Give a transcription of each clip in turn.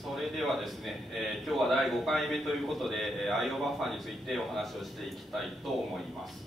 それではですね、えー、今日は第5回目ということで、えー、IO バッファーについてお話をしていきたいと思います、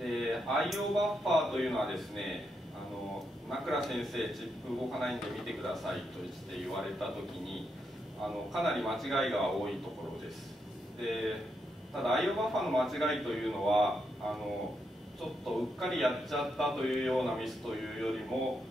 えー、IO バッファーというのはですねあの名倉先生チップ動かないんで見てくださいとして言われた時にあのかなり間違いが多いところです。でただ IO バッファーの間違いというのはあのちょっとうっかりやっちゃったというようなミスというよりも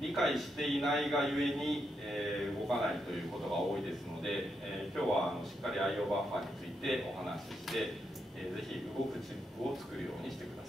理解していないがゆえに、えー、かないということが多いですので、えー、今日はあのしっかり IO バッファーについてお話しして、えー、ぜひ動くチップを作るようにしてください。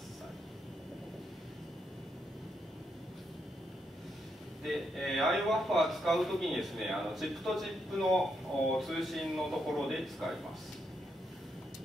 で、えー、IO バッファー使うときにですねあのチップとチップの通信のところで使います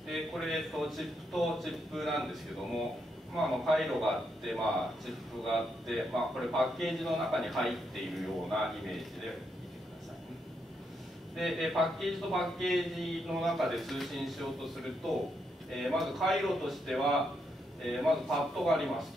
でこれ、えっと、チップとチップなんですけども、まあ、あの回路があって、まあ、チップがあって、まあ、これパッケージの中に入っているようなイメージででパッケージとパッケージの中で通信しようとすると、え、まず回路としては、え、まずパッドがあります。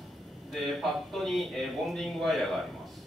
でパッドに、え、ボンディングワイヤーがあります。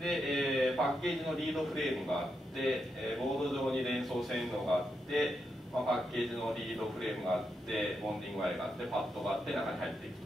で、え、パッケージのリードフレームがあって、え、ボード上に連想線路があって、まあ、パッケージのリードフレームがあってボンディングワイヤーがあってパッドがあって中に入っていく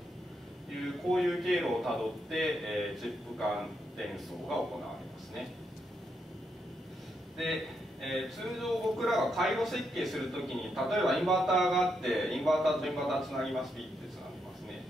というこういう経路をたどって、え、チップ間伝送が行われますね。で、えー、通常僕らが回路設計するときに例えばインバーターがあってインバーターとインバーターつなぎますピッてつなぎますね。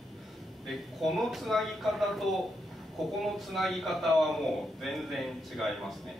でこのつなぎ方とここのつなぎ方はもう全然違いますね。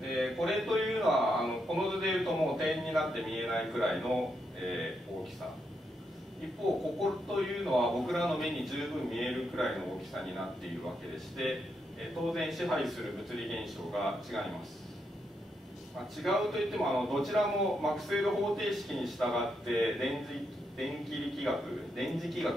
でこれというのはあのこの図でいうともう点になって見えないくらいの、えー、大きさ。一方ここというのは僕らの目に十分見えるくらいの大きさになっているわけでして、えー、当然支配する物理現象が違います、違うといってもあのどちらもマクスウェル方程式に従って電磁電気力学電磁気学。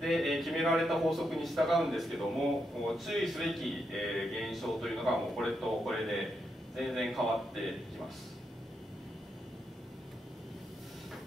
で、え決められた法則に従うんですけども注意すべき、え現象というのがもうこれとこれで全然変わってきます。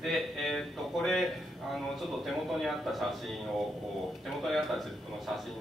で、えー、っとこれあのちょっと手元にあった写真を手元にあったチップの写真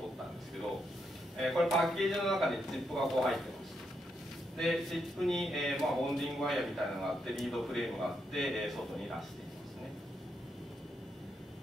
撮ったんですけど、えー、これパッケージの中にチップがこう入ってます。でチップに、えーまあ、ボンディングワイヤーみたいなのがあってリードフレームがあって、えー、外に出していきますね。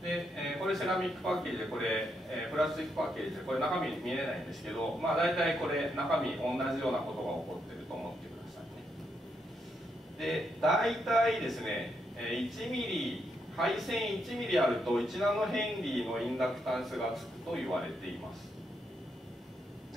で、えー、これセラミックパッケージでこれ、えー、プラスチックパッケージでこれ中身見えないんですけどまあ大体これ中身同じようなことが起こってると思ってくださいね。で大体ですね1ミリ配線1ミリあると1ナノヘンリーのインダクタンスがつくと言われています。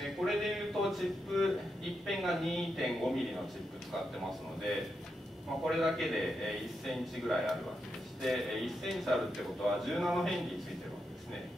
でこれでいうとチップ一辺が2.5ミリのチップ使ってますので、まあ、これだけで1センチぐらいあるわけでして1センチあるってことは17ヘンリーついてるわけですね。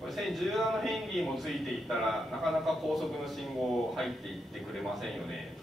これ17ヘンリーもついていたらなかなか高速の信号入っていってくれませんよね。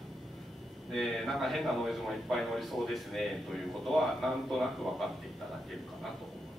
でなんか変なノイズもいっぱい乗りそうですねということはなんとなく分かっていただけるかなと思いま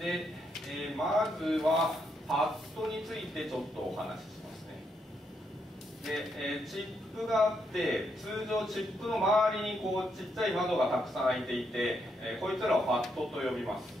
す。で、えー、まずはパッドについてちょっとお話ししますね。で、えー、チップがあって通常チップの周りにこうちっちゃい窓がたくさん開いていて、えー、こいつらをパッドと呼びます。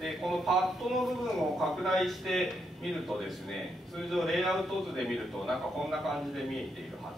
でこのパッドの部分を拡大してみるとですね通常レイアウト図で見るとなんかこんな感じで見えているはず。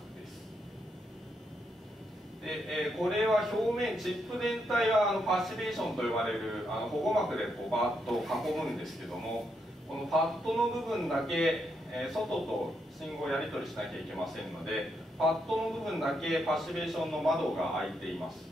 で、えー、これは表面チップ全体はあのパッシベーションと呼ばれるあの保護膜でこうバーッと囲むんですけどもこのパッドの部分だけ、えー、外と信号やり取りしなきゃいけませんのでパッドの部分だけパッシベーションの窓が開いています。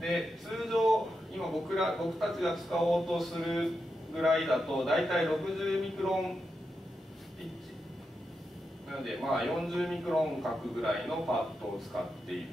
で通常今僕ら僕たちが使おうとするぐらいだと大体60ミクロンなのでまあ40ミクロン角ぐらいのパッドを使っている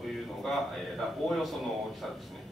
というのが、えー、おおよその大きさですね。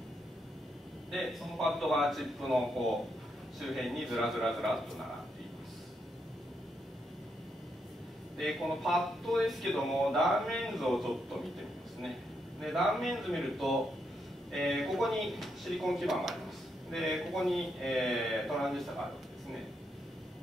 でそのパッドがチップのこう周辺にずらずらずらっと並んでいます。でこのパッドですけども断面図をちょっと見てみますね。で断面図見ると、えー、ここにシリコン基板があります。でここに、えー、トランジスタがある。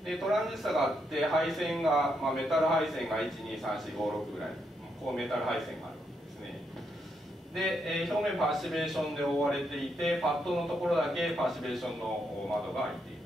でトランジスタがあって配線が、まあ、メタル配線が123456ぐらい。こうメタル配線があるわけですね。で、えー、表面パーシベーションで覆われていてパッドのところだけパーシベーションの窓が開いている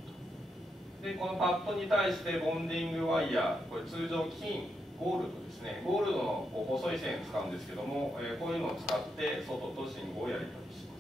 と。でこのパッドに対してボンディングワイヤーこれ通常金ゴールドですね。ゴールドの細い線使うんですけども、えー、こういうのを使って外と信号をやり取りしま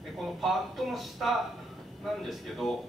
す。でこのパッドの下なんですけど、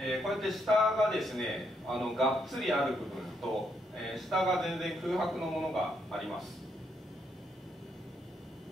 えー、こうやって下がですねあのがっつりある部分と、えー、下が全然空白のものがあります。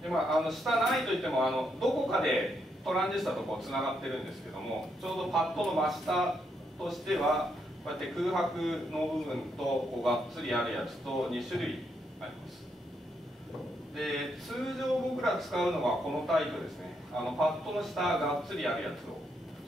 でまあ、あの下ないといってもあのどこかでトランジスタとこうつながってるんですけどもちょうどパッドの真下としてはこうやって空白の部分とこうがっつりあるやつと2種類あります。で通常僕ら使うのはこのタイプですね。あのパッドの下がっつりあるやつを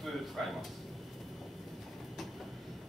普通使います。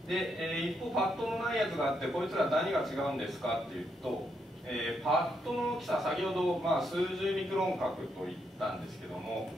で、えー、一方パッドのないやつがあってこいつら何が違うんですかっていうと、えー、パッドの大きさ先ほど、まあ、数十ミクロン角と言ったんですけども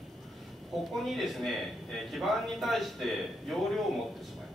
ここにですね、えー、基板に対して容量を持ってしまいま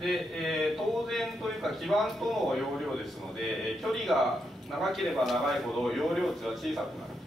す。で、えー、当然というか基板との容量ですので距離が長ければ長いほど容量値は小さくなる。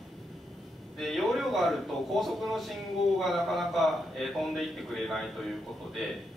で容量があると高速の信号がなかなか、えー、飛んでいってくれないということで、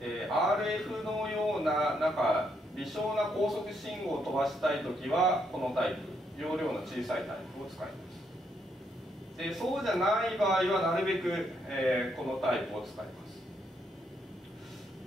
えー、RF のようななんか微小な高速信号を飛ばしたい時はこのタイプ容量の小さいタイプを使います。でそうじゃない場合はなるべく、えー、このタイプを使います。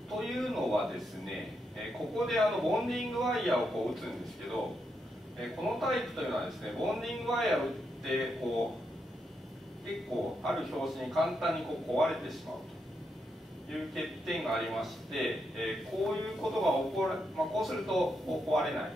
というのはですね、えここであのボンディングワイヤーをこう打つんですけど、えこのタイプというのはですねボンディングワイヤーを打ってこう結構ある拍子に簡単にこう壊れてしまうという欠点がありまして、えー、こういうことが起こる、まあ、こうすると壊れない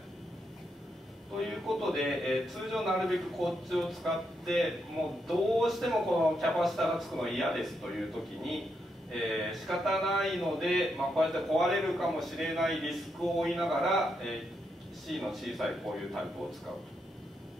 ということで、えー、通常なるべくこっちを使ってもうどうしてもこのキャパシタがつくの嫌ですという時に、えー、仕方ないので、まあ、こうやって壊れるかもしれないリスクを負いながら、えー、C の小さいこういうタイプを使う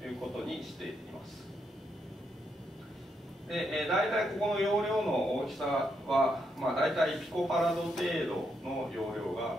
ということにしています。で、えー、大体ここの容量の大きさは、まあ、大体ピコファラド程度の容量が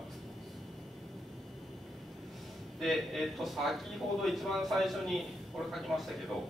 で、えー、と先ほど一番最初にこれ書きましたけど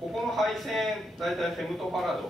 ここの配線大体フェムトファラドで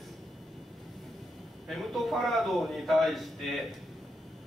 す。フェムトファラドに対して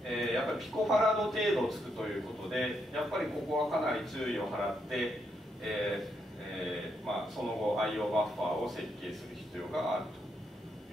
えー、やっぱりピコファラド程度つくということでやっぱりここはかなり注意を払って、えー、えー、まあ、その後 IO バッファーを設計する必要があると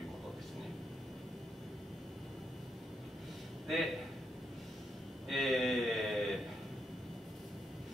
いうことですね。で、え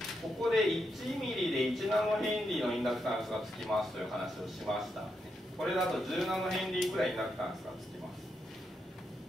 ー、ここで1ミリで1ナノヘンリーのインダクタンスがつきますという話をしました。これだと10ナノヘンリーくらいインダクタンスがつきます。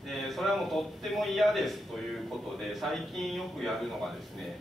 でそれはもうとっても嫌ですということで最近よくやるのがですね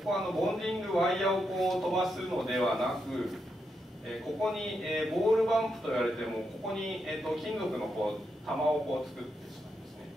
ここはあのボンディングワイヤーをこう飛ばすのではなく、えー、ここに、えー、ボールバンプと言われてもここに、えーと、金属のこう玉をこう作ってしまうんですね。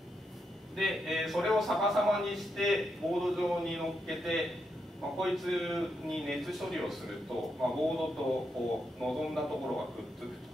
で、えー、それを逆さまにしてボード上に乗っけて、まあ、こいつに熱処理をすると、まあ、ボードとこう望んだところがくっつくと。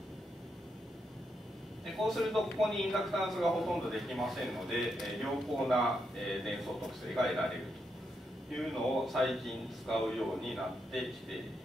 でこうするとここにインダクタンスがほとんどできませんので、え良好な、え電装特性が得られる。いうのを最近使うようになってきています。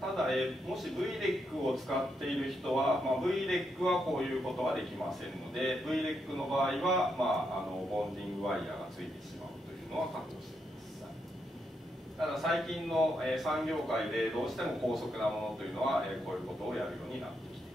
ただ、えもし VLEC を使っている人は、まあ、VLEC はこういうことはできませんので VLEC の場合は、まあ、あのボンディングワイヤーがついてしまうというのは確保していますただ最近の、え産業界でどうしても高速なものというのは、えこういうことをやるようになってきてい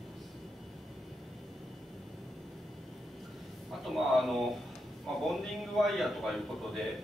ます。あとまああの、まあ、ボンディングワイヤーとかいうことで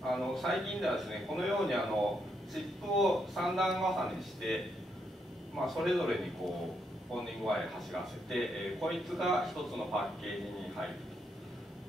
あの最近ではですねこのようにあのチップを三段重ねして、まあ、それぞれにこうボンディングワイヤー走らせて、えー、こいつが一つのパッケージに入る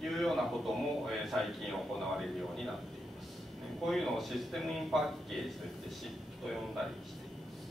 というようなことも、えー、最近行われるようになっています、ね、こういうのをシステムインパッケージといってシップと呼んだりしています、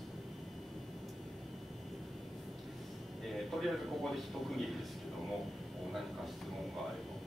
えー、とりあえずここで一区切りですけども何か質問があれば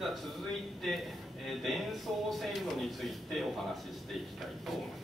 では続いて、えー、伝送線路についてお話ししていきたいと思います。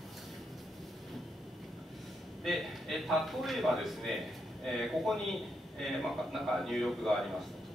で、えー、例えばですね、えー、ここに、えーまあ、なんか入力がありましたと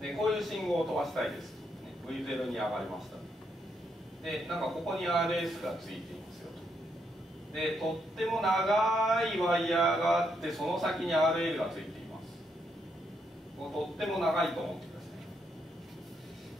でこういう信号を飛ばしたいです。と、ね、V0 に上がりました。でなんかここに RS がついていますよと。でとっても長いワイヤーがあってその先に RL がついています。とっても長いと思って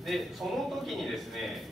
でその時にですね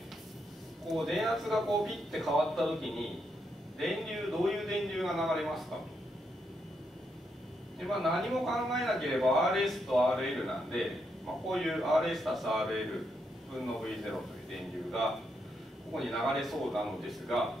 こう電圧がこうピッて変わった時に電流どういう電流が流れますか？で、まあ、何も考えなければ RS と RL なんで、まあ、こういう RS たす RL 分の V0 という電流がここに流れそうなのですが、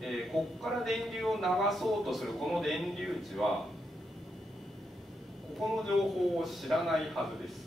えー、ここから電流を流そうとするこの電流値はここの情報を知らないはずです、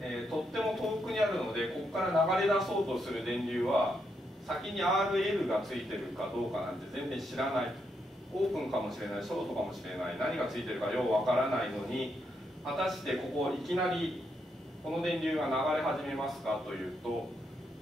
えー、とっても遠くにあるのでここから流れ出そうとする電流は先に RL がついてるかどうかなんて全然知らない。オープンかもしれないショートかもしれない。何がついてるかようわからないのに果たしてここいきなりこの電流が流れ始めますか？というと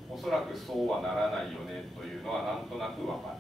おそらくそうはならないよね。というのはなんとなくわかる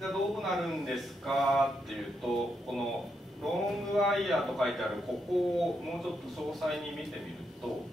じゃあどうなるんですか？っていうとこのロングワイヤーと書いてあるここをもうちょっと詳細に見てみると、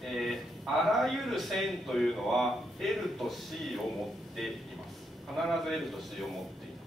えー、あらゆる線というのは L と C を持っています。必ず L と C を持っていま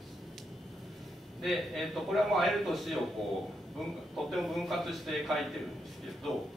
す。で、えーと、これはまあ L と C をこう分とっても分割して書いてるんですけど、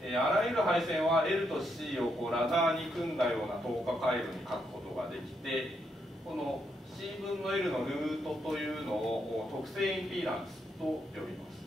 えー、あらゆる配線は L と C をこうラダーに組んだような等価回路に書くことができてこの C 分の L のルートというのを特性インピーダンスと呼びます。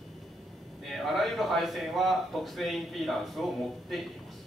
であらゆる配線は特性インピーダンスを持っています。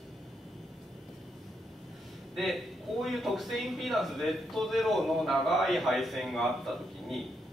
でこういう特性インピーダンス Z0 の長い配線があった時に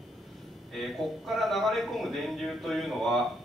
えー、ここから流れ込む電流というのは、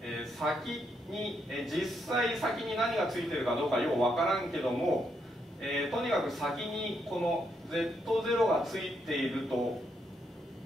えー、先に、えー、実際先に何がついてるかどうかようわからんけども、えとにかく先にこの Z0 がついていると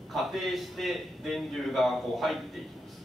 仮定して電流がこう入っていきます。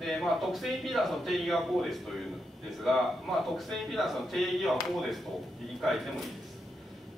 で、まあ、特性インピーダンスの定義はこうですというんですが、まあ、特性インピーダンスの定義はこうですと理解してもいいです。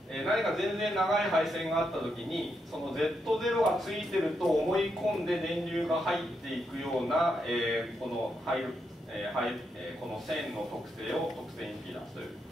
え何か全然長い配線があった時にその Z0 がついてると思い込んで電流が入っていくような、えー、この入る、えーはいえー、この線の特性を特性インピーダンスと呼びます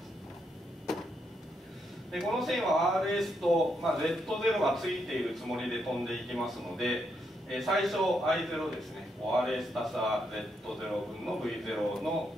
でこの線は RS と、まあ、Z0 がついているつもりで飛んでいきますので、えー、最初 I0 ですね。RS 足さ Z0 分の V0 の、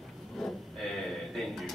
えー、電流。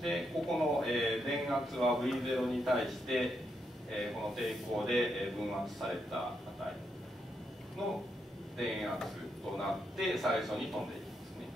でここの、えー、電圧は V0 に対して、えー、この抵抗で、分圧された値の電圧となって最初に飛んでいきますね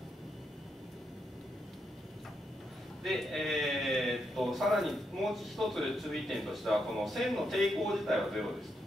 で、えー、っとさらにもう一つ注意点としてはこの線の抵抗自体は0です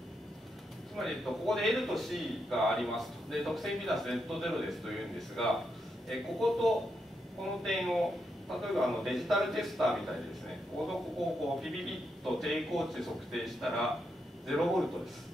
つまり、えっと、ここで L と C がありますと。で特性ビダス Z0 ですというんですが、え、こことこの点を例えばあのデジタルテスターみたいにですねこことここうピピピッと抵抗値測定したら0ボルトです。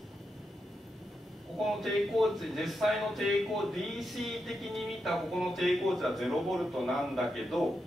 ここの抵抗値実際の抵抗 DC 的に見たここの抵抗値は0ボルトなんだけど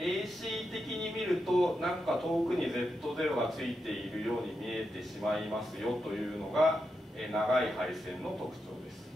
AC 的に見るとなんか遠くに Z0 がついているように見えてしまいますよというのが長い配線の特徴です。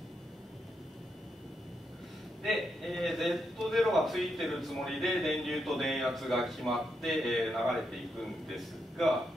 で、えー、Z0 がついてるつもりで電流と電圧が決まって、えー、流れていくんですが、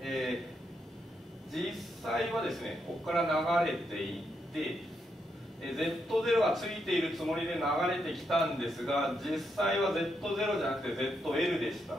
えー、実際はですねここから流れていって、Z0 がついているつもりで流れてきたんですが実際は Z0 じゃなくて ZL でした。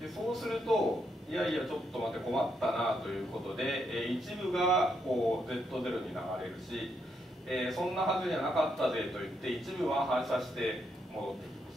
でそうするといやいやちょっと待って困ったなということで、え、一部がこう Z0 に流れるしえー、そんなはずじゃなかったぜと言って一部は反射して戻ってきます。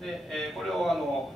で、えー、これをあの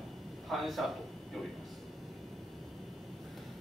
反射と呼びます。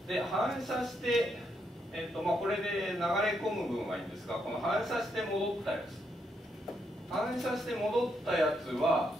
で反射してえっとまあ、これで流れ込む分はいいんですがこの反射して戻ったやつ。反射して戻ったやつは、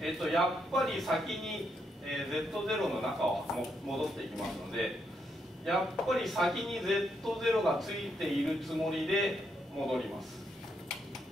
えっと、やっぱり先に、えー、Z0 の中を戻っていきますのでやっぱり先に Z0 がついているつもりで戻ります。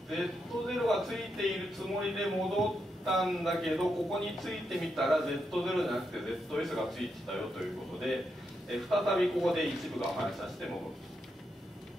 Z0 がついているつもりで戻たんだけどここについてみたら Z0 じゃなくて ZS がついてたよということでえ再びここで一部が反射して戻る。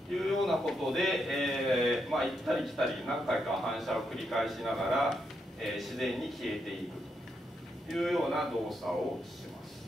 というようなことで、えー、まあ、行ったり来たり何回か反射を繰り返しながら、えー、自然に消えていくというような動作をします。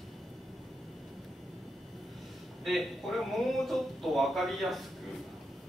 でこれをもうちょっと分かりやすく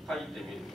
書いてみると、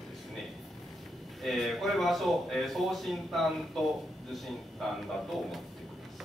えー、これ場所、えー、送信端と受信端だと思ってくださ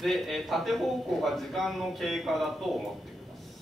いで、えー、縦方向が時間の経過だと思ってく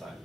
ださい。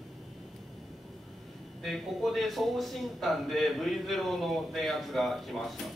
でここで送信端で V0 の電圧が来ましたと。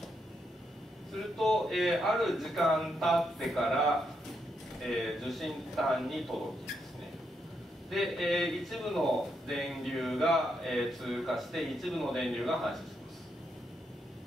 すると、えー、ある時間経ってから、えー、受信端に届きますね。で、えー、一部の電流が、え通過して一部の電流が反射します。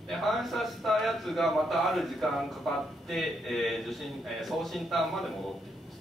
で反射したやつがまたある時間かかって、え受信、え送信端まで戻ってきます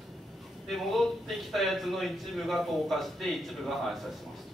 と。で戻ってきたやつの一部が透過して一部が反射します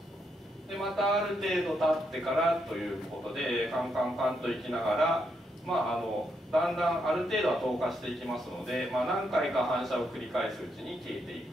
と。でまたある程度経ってからということでカンカンカンといきながらまあ、あのだんだんある程度は透過していきますので、まあ、何回か反射を繰り返すうちに消えていく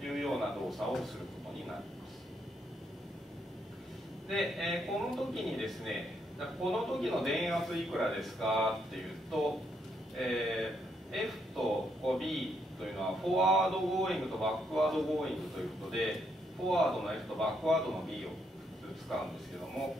というような動作をすることになります。で、えー、この時にですねこの時の電圧いくらですかっていうと、えー、F と B というのは forward going と backward going ということでフォワードの F とバックワードの B を使うんですけども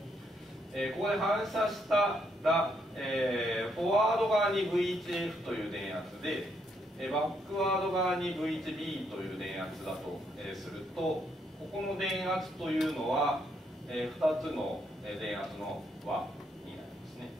えー、ここで反射したら、えー、フォワード側に V1F という電圧で、えー、バックワード側に V1B という電圧だと、えー、するとここの電圧というのは、えー、2つの電圧の和になりますね。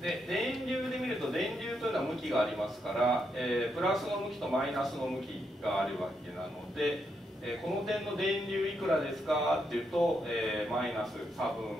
で電流で見ると電流というのは向きがありますから、えー、プラスの向きとマイナスの向きがあるわけなのでえー、この点の電流いくらですかっていうと、えー、マイナス差分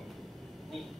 に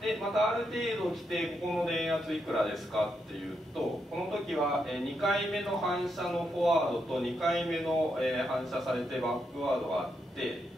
でまたある程度来てここの電圧いくらですかっていうとこの時は、2回目の反射のフォワードと2回目の、反射されてバックワードがあって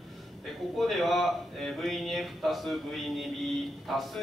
でここでは、V2F 足す V2B 足す、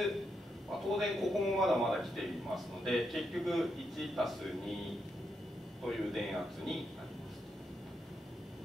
まあ、当然ここもまだまだ来ていますので結局1足す2という電圧になります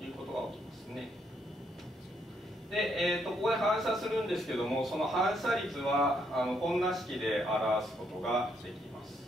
ということが起きますね。で、えーと、ここで反射するんですけどもその反射率はあのこんな式で表すことができます。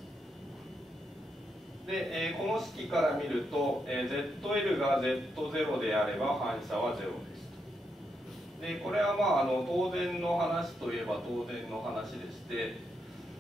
で、えー、この式から見ると、えー、ZL が Z0 であれば反射は0です。でこれはまああの当然の話といえば当然の話でして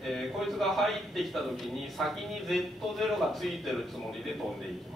えー、こいつが入ってきた時に先に Z0 がついてるつもりで飛んでいきます。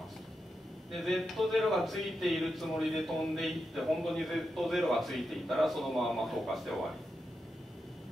で Z0 がついているつもりで飛んでいって本当に Z0 がついていたらそのまま透過して終わり。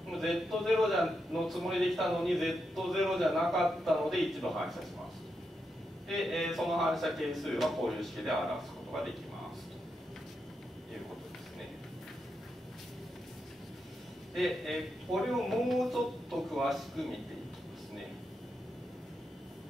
Z0 じゃのつもりで来たのに Z0 じゃなかったので一度反射します。で、えー、その反射係数はこういう式で表すことができます。で、えこれをもうちょっと詳しく見ていきますね。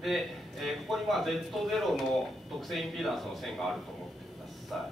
で、えここにまあ Z0 の特性インピーダンスの線があると思ってくださ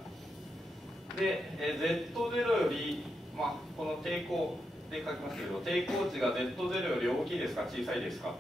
い。で、え Z0 より、まあ、この抵抗で書きますけど抵抗値が Z0 より大きいですか小さいですか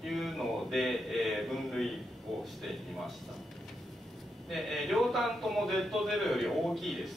というので、え分類をしてみました。で、え両端とも Z0 より大きいです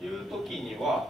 という時には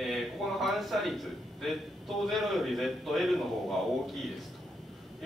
えー、ここの反射率 Z0 より ZL の方が大きいですと。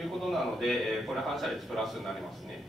いうことなので、え、これ反射率プラスになりますね、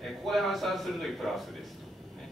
え、ここで反射するときプラスですと、ね、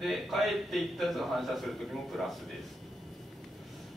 で帰っていったやつが反射するときもプラスです。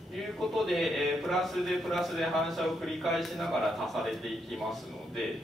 ということで、え、プラスでプラスで反射を繰り返しながら足されていきますので、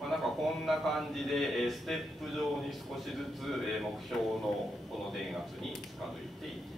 まあ、なんかこんな感じで、えステップ上に少しずつ、え目標のこの電圧に近づいていきます。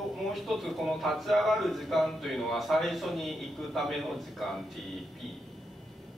ともう一つこの立ち上がる時間というのは最初に行くための時間 TP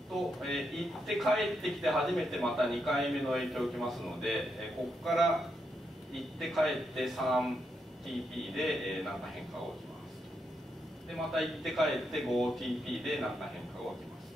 と、えー、行って帰ってきて初めてまた2回目の影響を受けますので、えー、ここから行って帰って 3TP で、えー、何か変化が起きます。でまた行って帰って 5TP で何か変化が起きます。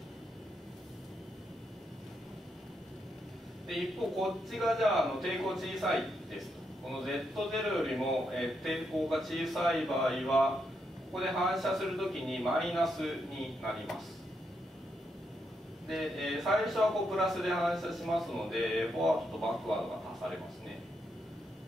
で一方こっちがじゃああの抵抗小さいです。この Z0 よりも、え抵抗が小さい場合はここで反射するときにマイナスになります。で、え最初はこうプラスで反射しますのでフォワードとバックワードが足されますね。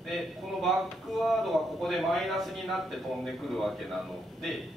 でこのバックワードがここでマイナスになって飛んでくるわけなので、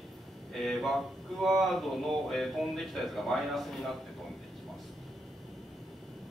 えー、バックワードの、え、飛んできたやつがマイナスになって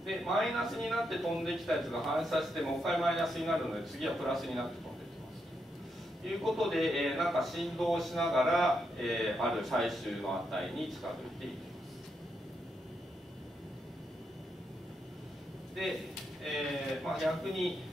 でマイナスになって飛んできたやつが反射してもう一回マイナスになるので次はプラスになって飛んできます。ということで、えー、なんか振動しながら、えー、ある最終の値に近づいていきます。で、えーまあ、逆に、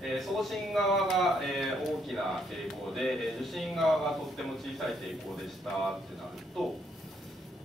えー、送信側が、えー、大きな抵抗で、えー、受信側がとっても小さい抵抗でしたってなると、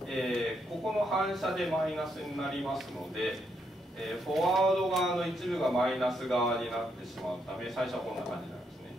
えー、ここの反射でマイナスになりますので、えー、フォワード側の一部がマイナス側になってしまうた。め最初はこんな感じなりますね。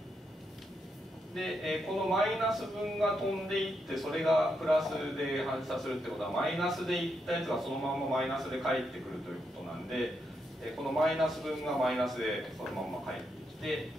で、えー、このマイナス分が飛んでいってそれがプラスで反射するってことはマイナスでいったやつがそのままマイナスで返ってくるということなんで、えー、このマイナス分がマイナスでそのまま返ってきて、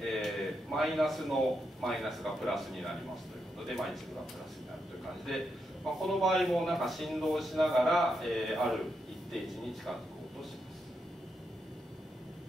え、マイナスのマイナスがプラスになりますということで、まあ、一部がプラスになるという感じで、まあ、この場合もなんか振動しながら、え、ある一定値に近づく。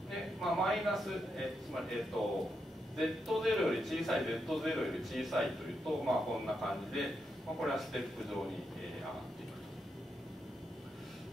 で、まあ、マイナス、えつまり、えーと、Z0 より小さい Z0 より小さいというと、まあ、こんな感じで、まあ、これはステップ上に、えー、上がっていく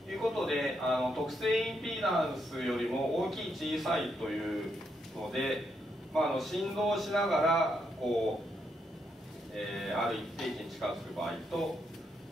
ということであの特性インピーダンスよりも大きい小さいというので、まあ、あの振動しながらこう、えー、ある一定値に近づく場合と、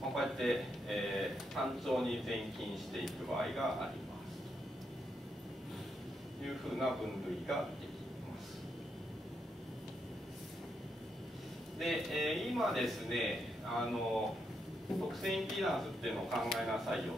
まあ、こうやって、えー、単調に前進していく場合があります。いうふうな分類ができます。で、えー、今ですねあの特性インピーダンスっていうのを考えなさいよ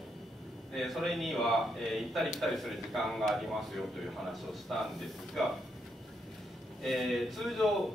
でそれには、えー、行ったり来たりする時間がありますよという話をしたんですが、えー、通常、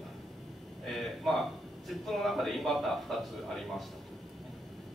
えー、まあチップの中でインバーター2つありましたと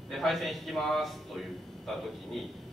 で配線引きますと言った時に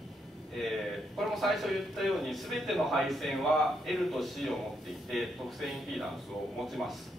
えー、これも最初言ったように全ての配線は L と C を持っていて特性インピーダンスを持ちます。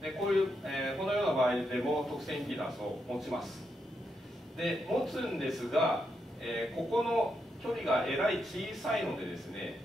でこういう、えー、このような場合でも特性インピーダンスを持ちます。で持つんですが、えー、ここの距離がえらい小さいのでですね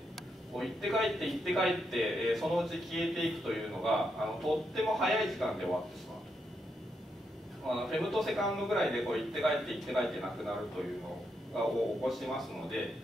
こう行って帰って行って帰って、えー、そのうち消えていくというのがあのとっても早い時間で終わってしまう。あのフェムトセカンドぐらいでこう行って帰って行って帰ってなくなるというのをを起こしますので、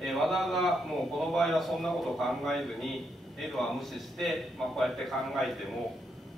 えー、和田がもうこの場合はそんなことを考えずに L は無視して、まあ、こうやって考えても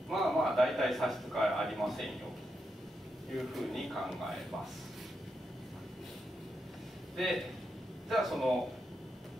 まあまあ大体差し支えありませんよというふうに考えます。でじゃあその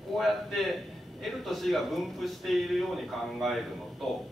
こうやって L と C が分布しているように考えるのと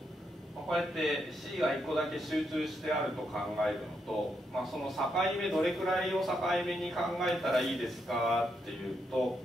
こうやって C が1個だけ集中してあると考えるのと、まあ、その境目どれくらいを境目に考えたらいいですかっていうと、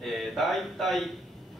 えー、大体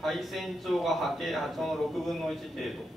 配線長が波形波長の6分の1程度。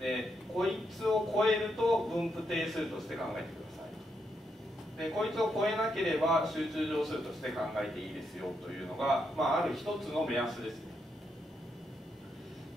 でこいつを超えると分布定数として考えてください。でこいつを超えなければ集中上数として考えていいですよというのが、まあ、ある一つの目安です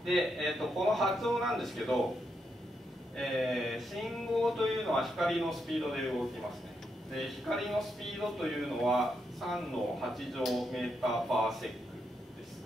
で、えーと、この発音なんですけど、えー、信号というのは光のスピードで動きますね。で光のスピードというのは3の8乗メーターパーセックです。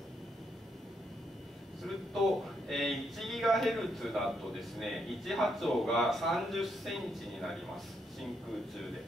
すると、えー、1ギガヘルツだとですね1波長が30センチになります。真空中で。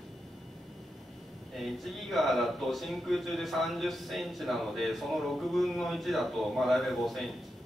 1ギガだと真空中で30センチなのでその6分の1だとまあ大体5センチ。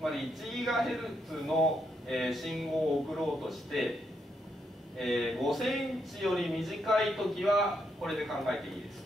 つまり1ギガヘルツの、信号を送ろうとして、えー、5センチより短い時はこれで考えていいです。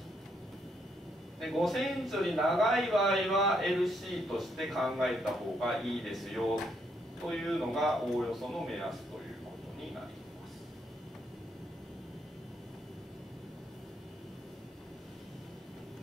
で5センチより長い場合は LC として考えた方がいいですよというのがおおよその目安ということになりま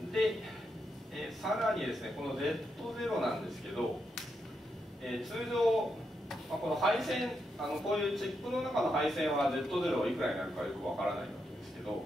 す。で、えー、さらにですねこの Z0 なんですけどえー、通常、まあ、この配線あのこういうチップの中の配線は Z0 はいくらになるかよくわからないわけですけど、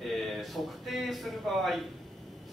えー、測定する場合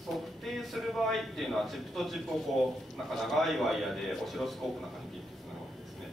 測定する場合っていうのはチップとチップをこうなんか長いワイヤーでオシロスコープの中にピッてつなぐわけですね。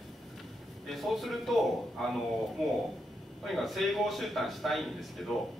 でそうするとあのもうとにかく整合集団したいんですけど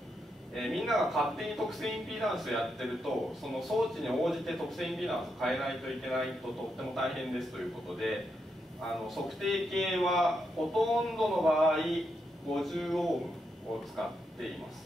えー、みんなが勝手に特性インピーダンスをやってるとその装置に応じて特性インピーダンスを変えないといけないととっても大変ですということであの測定計はほとんどの場合50オームを使っています。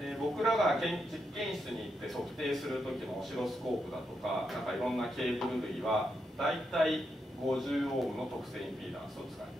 で僕らが実験室に行って測定する時のオシロスコープだとかなんかいろんなケーブル類は大体50オームの特性インピーダンスを使いま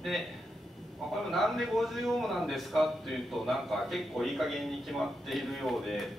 す。でまあ、これもなんで50オームなんですかっていうとなんか結構いい加減に決まっているようで、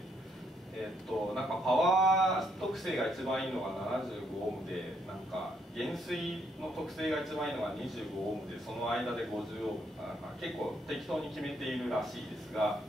えっとなんかパワー特性が一番いいのが75オームでなんか減衰の特性が一番いいのが25オームでその間で50オームなんか結構適当に決めているらしいですが、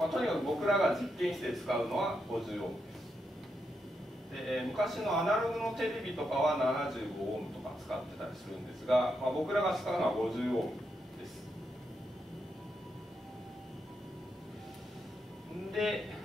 まあ、とにかく僕らが実験室で使うのは50オームです。で、昔のアナログのテレビとかは75オームとか使ってたりするんですが、まあ、僕らが使うのは50オームです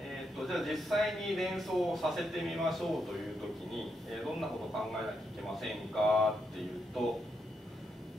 でとじゃあ実際に連想させてみましょうという時に、えー、どんなこと考えなきゃいけませんか？っていうと、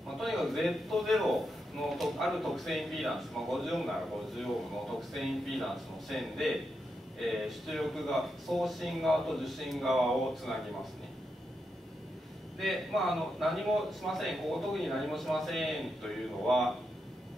まあ、とにかく Z0 のとある特性インピーダンス、まあ、50オームなら50オームの特性インピーダンスの線で、えー、出力が送信側と受信側をつなぎますね。で、まあ、あの何もしません。ここ特に何もしませんというのは、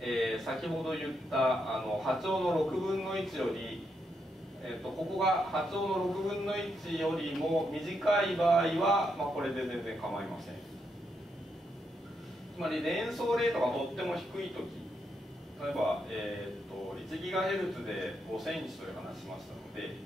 えー、先ほど言ったあの波長の6分の1よりえーと、ここが発音の6分の1よりも短い場合は、まあ、これで全然構いません。つまり連想レートがとっても低い時例えば、えーと、1 GHz で5センチという話しましたので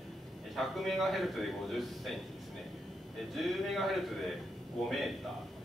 100MHz で50センチですね。10MHz で5メーター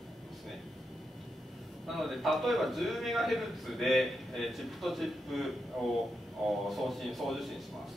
なので例えば 10MHz で、えチップとチップを送信送受信します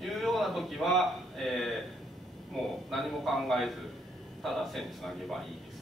と。いうような時は、えー、もう何も考えずただ線つなげばいいです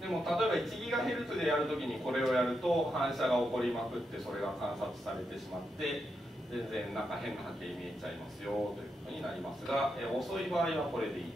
でも例えば 1GHz でやるときにこれをやると反射が起こりまくってそれが観察されてしまって全然なんか変な波形見えちゃいますよということになりますが、えー、遅い場合はこれでいい。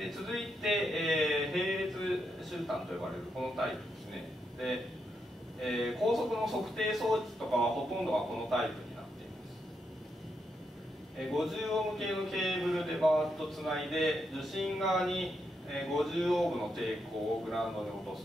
で続いて、えー、並列集団と呼ばれるこのタイプですね。でえー、高速の測定装置とかはほとんどがこのタイプになっています、えー、50オーム系のケーブルでバーッとつないで受信側に、えー、50オームの抵抗をグラウンドに落とす。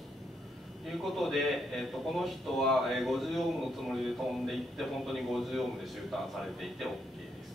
ということで、えーと、この人は、えー、50オームのつもりで飛んでいって本当に50オームで集端されていて OK です、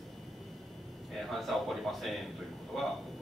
えー、反射は起こりませんということが起こ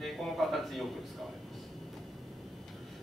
でこの形よく使われます。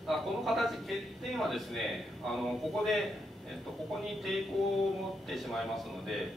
あこの形欠点はですねあのここで、えっと、ここに抵抗を持ってしまいますので、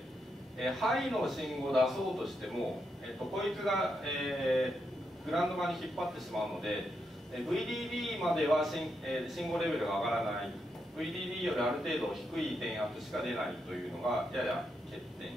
え、ハイの信号を出そうとしても、えっと、こいつが、えー、グラウンド側に引っ張ってしまうので、VDD までは信,、えー、信号レベルが上がらない。VDD よりある程度低い電圧しか出ないというのがやや欠点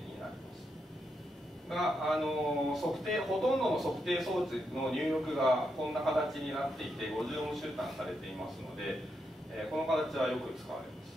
が、あの測定ほとんどの測定装置の入力がこんな形になっていて50音集端されていますので、えー、この形はよく使われます。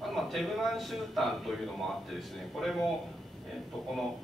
あとまあテブナン集端というのもあってですねこれも、えー、とこの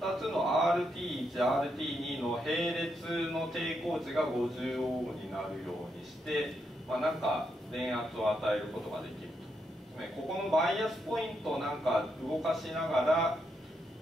2つの RT1、RT2 の並列の抵抗値が50オームになるようにして、まあ、なんか電圧を与えることができる。ねここのバイアスポイントをなんか動かしながら、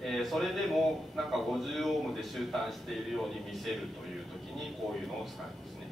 えー、それでもなんか50オームで集端しているように見せるという時にこういうのを使いますね。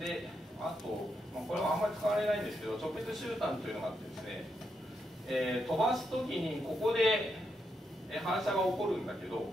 であと、まあ、これはあんまり使われないんですけど直結集端というのがあってですね、えー、飛ばす時にここで反射が起こるんだけど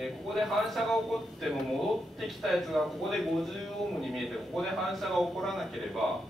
え、ここで反射が起こっても戻ってきたやつがここで50オームに見えてここで反射が起こらなければ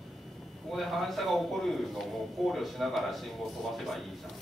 ここで反射が起こるのを考慮しながら信号を飛ばせばいいじゃん。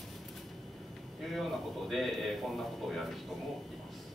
というようなことで、え、こんなことをやる人もいます。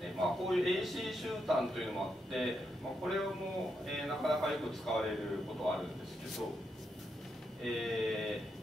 で、まあ、こういう AC 集団というのもあって、まあ、これも、え、なかなかよく使われることはあるんですけど、えー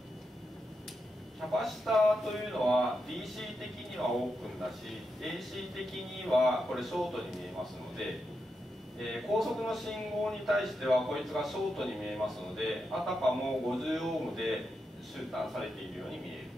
キャパシタというのは DC 的にはオープンだし AC 的にはこれショートに見えますので、えー、高速の信号に対してはこいつがショートに見えますのであたかも50オームで集端されているように見える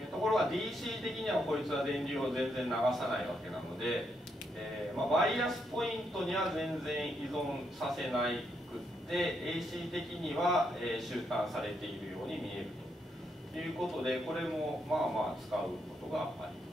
と、え、ところが DC 的にはこいつは電流を全然流さないわけなので、えー、まあ、バイアスポイントには全然依存させないくって AC 的には、え集端されているように見えると。いうことでこれもまあまあ使うことがあります。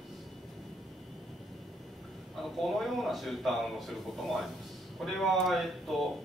あのこのような集団をすることもあります。これはえっと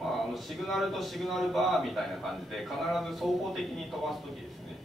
まあ、あのシグナルとシグナルバーみたいな感じで必ず総合的に飛ばす時ですね、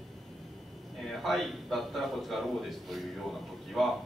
えー、はいだったらこっちがローですというような時は、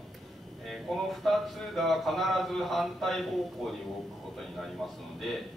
えこの2つが必ず反対方向に動くことになりますので、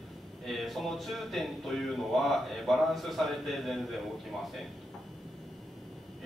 えその中点というのは、えバランスされて全然動きません。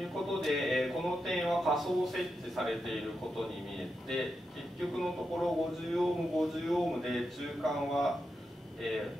いうことで、えこの点は仮想設置されていることに見えて結局のところ50オーム50オームで中間は、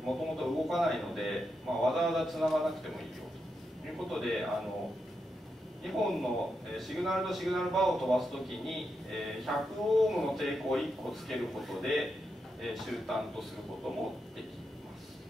もともと動かないので、まあ、わざわざつながなくてもいいよ。ということであの2本のシグナルとシグナルバーを飛ばすときに100オームの抵抗を1個つけることで終端とすることもできます、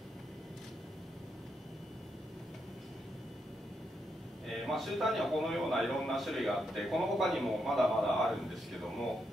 えー、まあ、終端にはこのようないろんな種類があってこの他にもまだまだあるんですけども、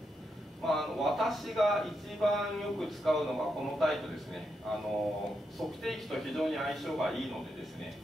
まあ、私が一番よく使うのがこのタイプですね。あの測定器と非常に相性がいいのでですね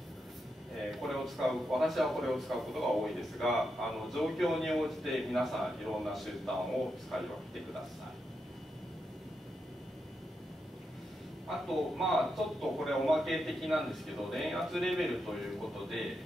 えこれを使う私はこれを使うことが多いですがあの状況に応じて皆さんいろんな集団を使い分けてください。あとまあちょっとこれおまけ的なんですけど電圧レベルということで、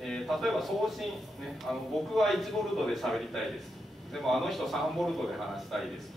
えー、例えば送信、ね、あの僕は 1V で喋りたいです。でもあの人 3V で話したいです。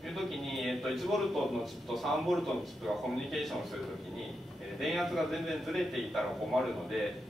という時に、えー、と 1V のチップと 3V のチップがコミュニケーションする時にえ電圧が全然ずれていたら困るので、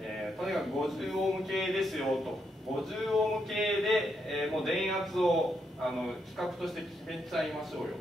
えー、とにかく50オーム系ですよと。50オーム系で、えー、もう電圧をあの規格として決めちゃいましょうよ。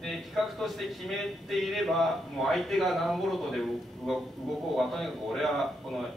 で規格として決めていればもう相手が何ボルトで動こう。がとにかく俺はこの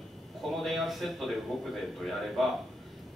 この電圧セットで動くぜとやれば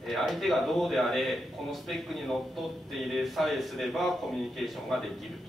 相手がどうであれこのスペックにのっとっていれさえすればコミュニケーションができる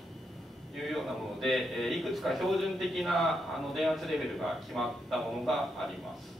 というようなもので、えいくつか標準的なあの電圧レベルが決まったものがあります。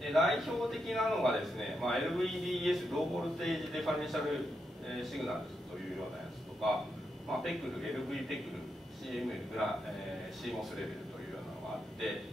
で代表的なのがですね、まあ、LVDS ローボルテージデファレンシャル、えシグナルというようなやつとか、まあ、ペクル LV ペクル CML グラ、えー、CMOS レベルというようなのがあって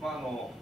まああの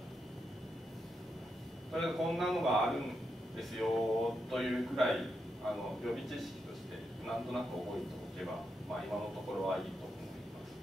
とりあえずこんなのがあるんですよというくらいあの予備知識としてなんとなく覚えておけばまあ、今のところはいいと思います。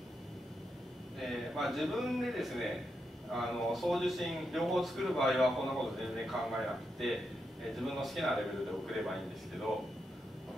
でまあ、自分でですねあの送受信両方作る場合はこんなこと全然考えなくて自分の好きなレベルで送ればいいんですけど、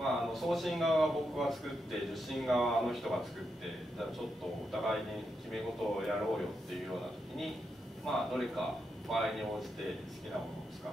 まあ、あの送信側は僕が作って受信側はあの人が作ってじゃあちょっとお互いに決め事をやろうよっていうような時に、まあ、どれか場合に応じて好きなものを使う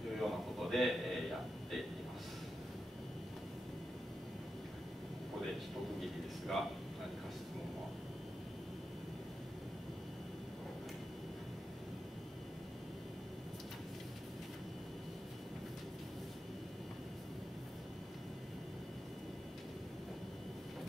というようなことで、えやっています。ここで一区切りですが何か質問は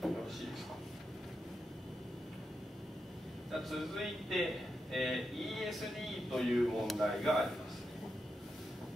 よろしいですかじゃ続いて、えー、ESD という問題があります。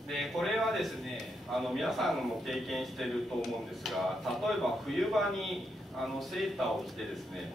でこれはですねあの皆さんも経験してると思うんですが例えば冬場にあのセーターを着てですね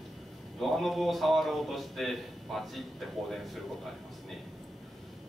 ドアノブを触ろうとしてバチって放電することありますね。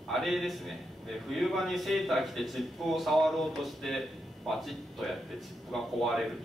あれですねで冬場にセーター着てチップを触ろうとしてバチッとやってチップが壊れる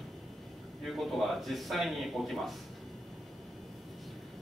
ということが実際に起きます。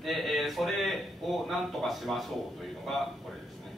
で、え、それを何とかしましょうというのがこれですね。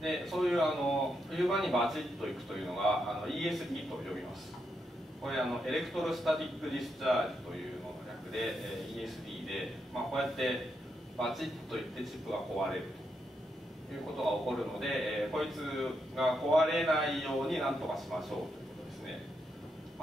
でそういうあの冬場にバチッといくというのがあの ESD と呼びます。これあの electrostatic discharge というのの略で、え、ESD で、まあ、こうやってバチッといってチップが壊れるということが起こるので、え、こいつが壊れないようになんとかしましょうと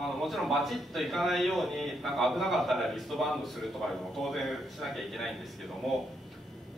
あのもちろんバチッといかないようになんか危なかったらリストバンドするとかいうのも当然しなきゃいけないんですけども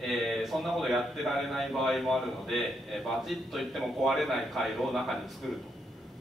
えー、そんなことやってられない場合もあるので、えー、バチッといっても壊れない回路を中に作る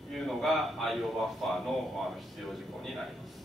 というのが IO バッファーのあの必要事項になります。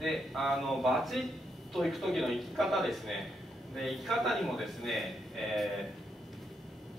であのバチッといく時の行き方ですね。で行き方にもですね、え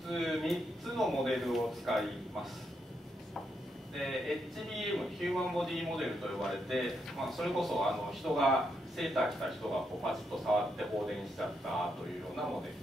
ー、普通3つのモデルを使います。で HBM ヒューマンボディモデルと呼ばれて、まあ、それこそあの人がセーター着た人がこうパチッと触って放電しちゃったというようなモデル。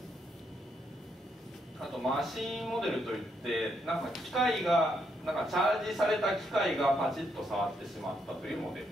あとマシンモデルといってなんか機械がなんかチャージされた機械がパチッと触ってしまったというモデル。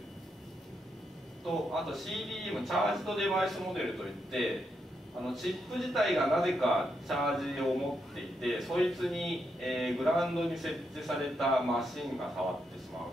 とあと CDM チャージドデバイスモデルといってあのチップ自体がなぜかチャージを持っていてそいつに、えー、グラウンドに設置されたマシンが触ってしまう。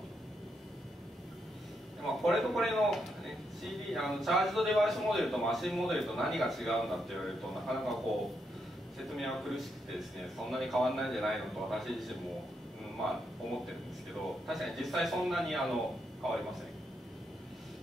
で、まあ、これとこれの、ね、CD あのチャージドデバイスモデルとマシンモデルと何が違うんだって言われるとなかなかこう説明は苦しくてですねそんなに変わんないんじゃないのと私自身も、うん、まあ思ってるんですけど確かに実際そんなにあの変わりません。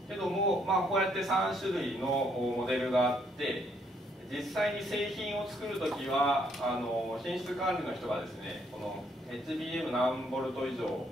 けども、まあ、こうやって3種類のモデルがあって実際に製品を作るときはあの品質管理の人がですねこの HBM 何ボルト以上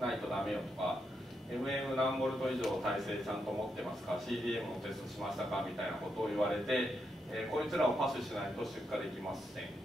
ないとダメよとか MM 何ボルト以上体制ちゃんと持ってますか CDM のテストしましたかみたいなことを言われて、えー、こいつらをパスしないと出荷できません。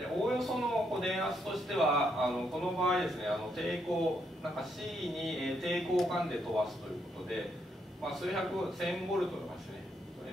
でおおよそのこう電圧としてはあのこの場合ですねあの抵抗なんか C に抵抗感で飛ばすということで、まあ、数百1000ボルトとか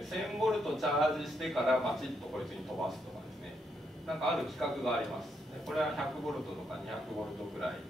1000ボルトチャージしてからバチッとこいつに飛ばすとかですね。なんかある規格があります。これは100ボルトとか200ボルトくらい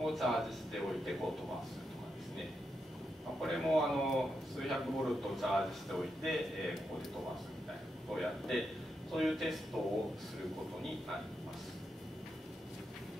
をチャージしておいてこう飛ばすとかですね。これもあの数百ボルトチャージしておいて、えここで飛ばすみたいなことをやってそういうテストをすることになります。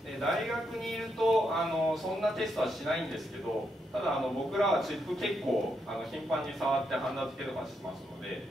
で大学にいるとあのそんなテストはしないんですけどただあの僕らはチップ結構あの頻繁に触ってハンダ付けとかしますので、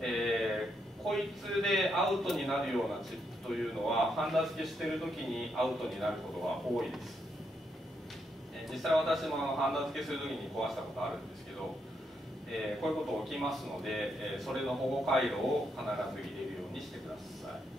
えー、こいつでアウトになるようなチップというのはハンダ付けしてる時にアウトになることが多いです、えー、実際私もハンダ付けする時に壊したことあるんですけど、えー、こういうこと起きますので、えそれの保護回路を必ず入れるようにしてください。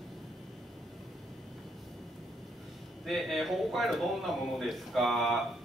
で、え保護回路どんなものですか？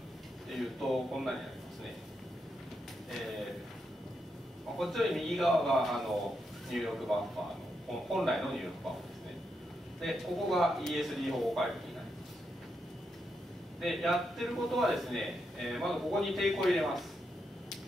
っていうとこんなになりますね、えー、こっちより右側があの入力バッファーの本来の入力バッファーですね。でここが ESD 保護回路になります。でやってることはですね、えー、まずここに抵抗を入れます。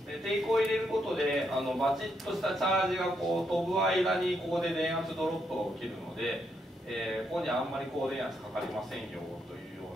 で抵抗を入れることであのバチッとしたチャージがこう飛ぶ間にここで電圧ドロップが起きるので、えー、ここにあんまり高電圧かかりませんよ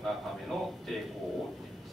というようなための抵抗を入れま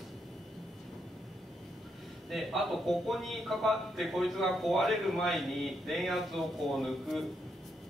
す。であとここにかかってこいつが壊れる前に電圧をこう抜く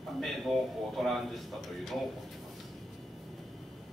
ためのこうトランジスタというのを置きます。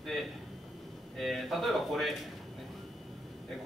で、えー、例えばこれ、ね、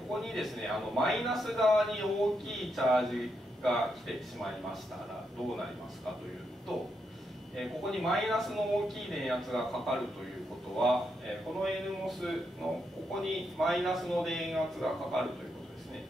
ここにですねあのマイナス側に大きいチャージが来てしまいましたらどうなりますかというと、え、ここにマイナスの大きい電圧がかかるということは、え、この NMOS のここにマイナスの電圧がかかるということですね。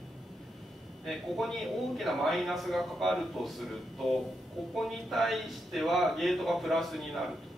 でここに大きなマイナスがかかるとするとここに対してはゲートがプラスになると。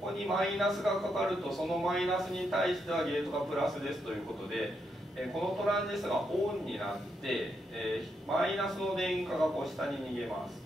ここにマイナスがかかるとそのマイナスに対してはゲートがプラスですということでこのトランジスタがオンになって、えマイナスの電荷がこう下に逃げます。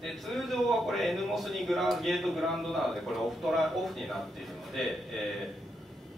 で通常はこれ NMOS にグラゲートグランドなのでこれオフトラオフになっているので、えー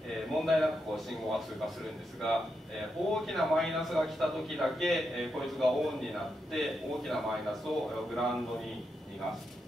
えー、問題なくこう信号が通過するんですが、えー、大きなマイナスが来た時だけ、えー、こいつがオンになって大きなマイナスをグランドに逃がす。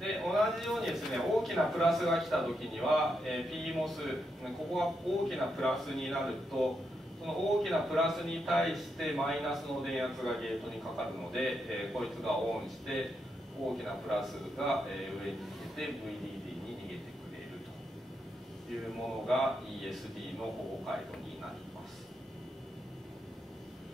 で同じようにですね大きなプラスが来た時には、え PMOS ここが大きなプラスになるとその大きなプラスに対してマイナスの電圧がゲートにかかるので、えこいつがオンして大きなプラスが、え上に逃げて VDD に逃げてくれるというものが ESD の保護回路になります。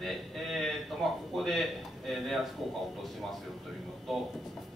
で、えーとまあ、ここで、え電圧効果を落としますよというのと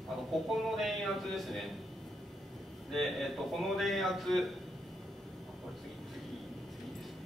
あとここの電圧ですねで、えーと、この電圧これ次次次ですね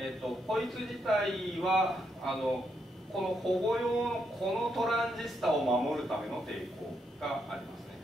えーと、こいつ自体はあのこの保護用のこのトランジスタを守るための抵抗がありますね。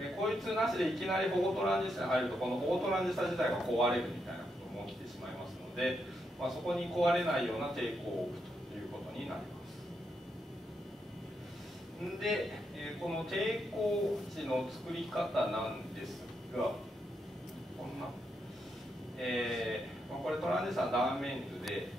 でこいつなしでいきなり保護トランジスタに入るとこの保護トランジスタ自体が壊れるみたいなことも起きてしまいますので、まあ、そこに壊れないような抵抗を置くということになります。で、えこの抵抗値の作り方なんですがこんな、えー、まあ、これトランジスタの断面図で、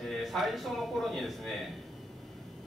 えー、最初の頃にですね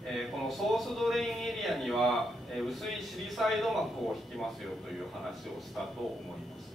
えー、このソースドレインエリアには、えー、薄いシリサイド膜を引きますよという話をしたと思います。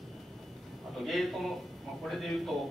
あとゲートの、まあ、これでいうと、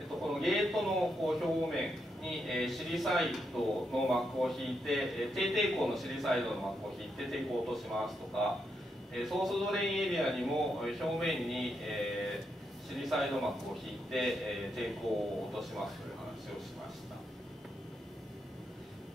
えっと、このゲートのこう表面に、えー、シリサイドの膜を引いて、えー、低抵抗のシリサイドの膜を引いて抵抗を落としますとか、えー、ソースドレインエリアにも表面に、えー、シリサイド膜を引いて、えー、抵抗を落としますという話をしました。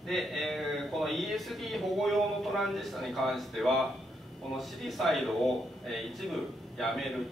で、えー、この ESD 保護用のトランジスタに関してはこのシリサイドを、え、一部やめる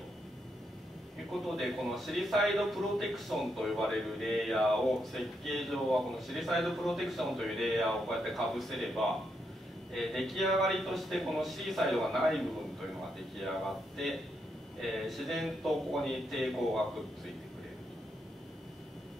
ということでこのシリサイドプロテクションと呼ばれるレイヤーを設計上はこのシリサイドプロテクションというレイヤーをこうやってかぶせれば、えー、出来上がりとしてこのシリサイドがない部分というのが出来上がって、えー、自然とここに抵抗がくっついてくれる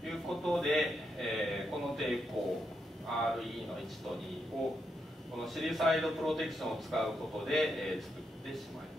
ということで、えー、この抵抗 RE の1と2をこのシリサイドプロテクションを使うことで、え作ってしまいま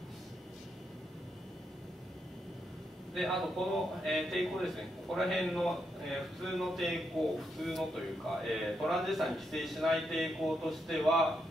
す。であとこの、えー、抵抗ですねここら辺の、えー、普通の抵抗普通のというか、えー、トランジスタに規制しない抵抗としては、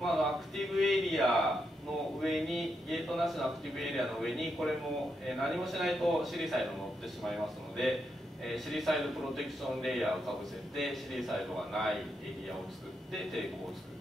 まあ、アクティブエリアの上にゲートなしのアクティブエリアの上にこれも、え、何もしないとシリサイド乗ってしまいますので、えー、シリサイドプロテクションレイヤーをかぶせてシリサイドがないエリアを作って抵抗を作る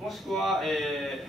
もしくは、え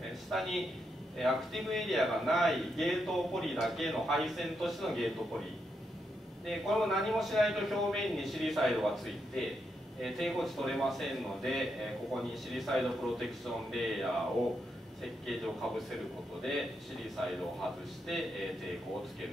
ー、下にアクティブエリアがないゲートポリだけの配線としてのゲートポリ。でこれも何もしないと表面にシリサイドがついて、え抵抗値取れませんので、えここにシリサイドプロテクションレイヤーを設計上かぶせることでシリサイドを外して、え抵抗をつける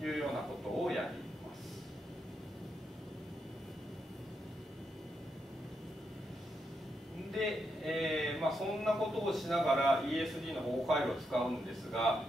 というようなことをやります。で、えーまあ、そんなことをしながら ESD の保護回路を使うんですが、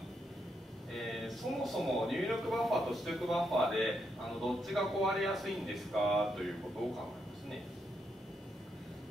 えー、そもそも入力バッファーと出力バッファーであのどっちが壊れやすいんですかということを考えますね。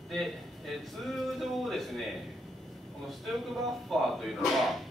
で、えー、通常ですねこの出力バッファーというのは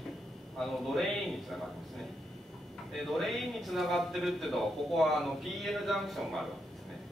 あのドレインにつながりますね。でドレインにつながってるっていうのはここはあの PN ジャンクションがあるわけですね。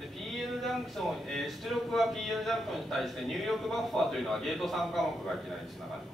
で PL ジャンクション、えー、出力は PL ジャンクションに対して入力バッファーというのはゲート酸化膜がいきなりつながります。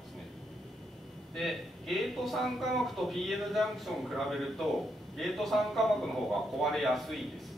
でゲート酸化膜と PL ジャンクションを比べるとゲート酸化膜の方が壊れやすいです。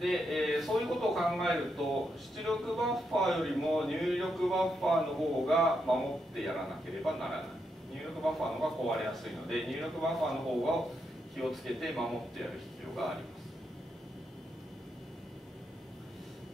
で、えー、そういうことを考えると出力バッファーよりも入力バッファーの方が守ってやらなければならない。入力バッファーの方が壊れやすいので入力バッファーの方が気をつけて守ってやる必要があります。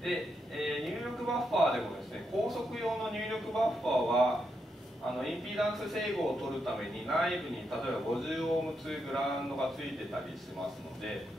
で、えー、入力バッファーでもですね高速用の入力バッファーはあのインピーダンス整合を取るために内部に例えば50オーム2グラウンドがついてたりしますので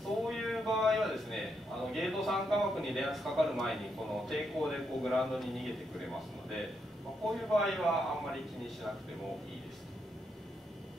そういう場合はですねあのゲート酸化膜に電圧かかる前にこの抵抗でこうグラウンドに逃げてくれますので、まあ、こういう場合はあんまり気にしなくてもいいです。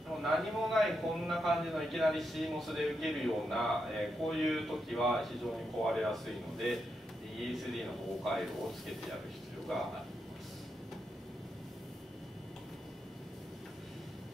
でも何もないこんな感じのいきなり CMOS で受けるような、えー、こういう時は非常に壊れやすいので ESD の保護回路をつけてやる必要があります。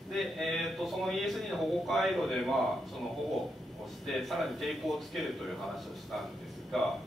で、えーと、その ESD の保護回路で、まあ、その保護をしてさらに抵抗をつけるという話をしたんですが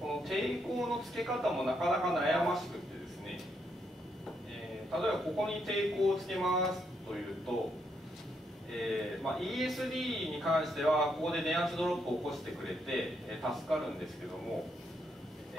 この抵抗のつけ方もなかなか悩ましくてですね、えー、例えばここに抵抗をつけますというとえーまあ、ESD に関してはここで電圧ドロップを起こしてくれて、えー、助かるんですけども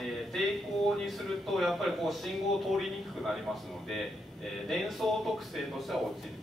えー、抵抗にするとやっぱりこう信号を通りにくくなりますので、えー、電装特性としては落ちる。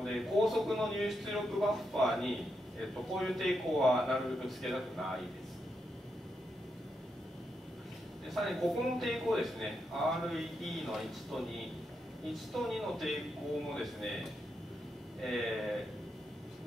ので高速の入出力バッファーに、えーと、こういう抵抗はなるべくつけたくないです。でさらにここの抵抗ですね。RE の1と21と2の抵抗もですね、え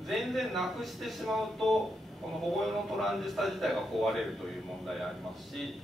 ー、全然なくしてしまうとこの保護用のトランジスタ自体が壊れるという問題ありますし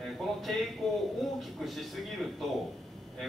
えこの抵抗を大きくしすぎると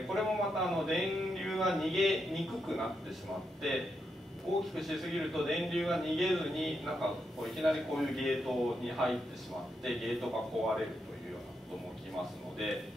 これもまたあの電流が逃げにくくなってしまって大きくしすぎると電流が逃げずになんかこういきなりこういうゲートに入ってしまってゲートが壊れるというようなことも起きますので、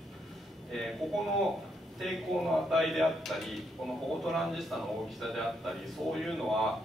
えここの抵抗の値であったりこの保護トランジスタの大きさであったりそういうのは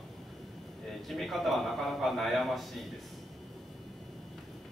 え決め方はなかなか悩ましいです。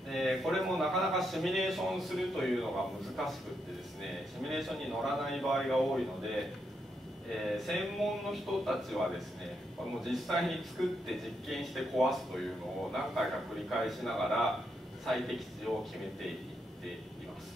でこれもなかなかシミュレーションするというのが難しくってですねねシミュレーションに乗らない場合が多いので、えー、専門の人たちはですねもう実際に作って実験して壊すというのを何回か繰り返しながら最適値を決めていっています。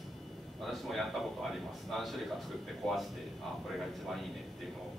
私もやったことあります。何種類か作って壊してあこれが一番いいねっていうのを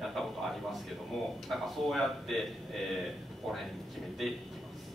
やったことありますけどもなんかそうやって、えー、ここら辺に決めていきます。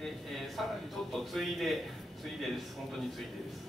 で、えー、さらにちょっとついでついでです。本当についでです。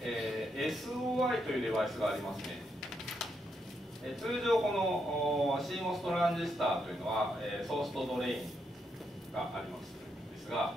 えー、SOI というデバイスがありますね、えー、通常この CMOS トランジスターというのは、えー、ソースとドレインがあります。ですが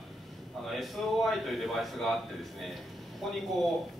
あの SOI というデバイスがあってですねここにこ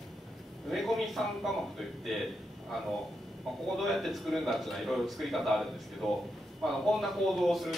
う埋め込み酸化膜といってあの、まあ、ここどうやって作るんだっていうのはいろいろ作り方あるんですけど、まあ、こんな構造をする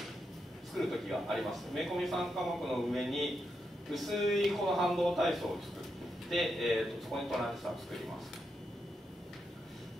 作る時があります。埋め込み酸化膜の上に薄いこの半導体層を作るで、えーと、そこにトランジスタを作ります。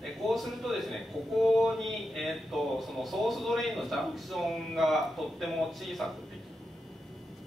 でこうするとですねここに、えーと、そのソースドレインのジャンクションがとっても小さくできる。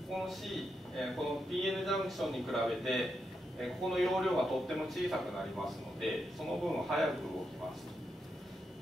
この C、えー、この PN ジャンクションに比べて、えー、ここの容量がとっても小さくなりますのでその分早く動きます。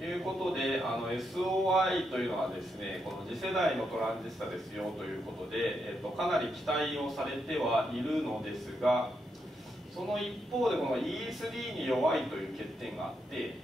いうことであの SOI というのはですねこの次世代のトランジスタですよということで、えーとかなり期待をされてはいるのですがその一方でこの ESD に弱いという欠点があって、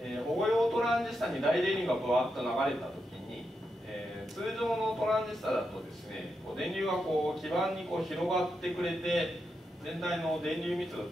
えー、保護用トランジスタに大電流がぶわっと流れた時に、えー、通常のトランジスタだとですねこう電流がこう基板にこう広がってくれて全体の電流密度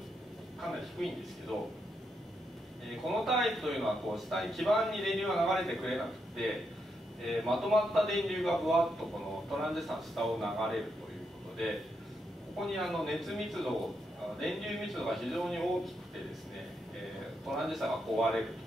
かなり低いんですけど、えー、このタイプというのはこう下に基板に電流が流れてくれなくて、えまとまった電流がぶわっとこのトランジスタの下を流れるということでここにあの熱密度電流密度が非常に大きくてですね、えー、トランジスタが壊れると。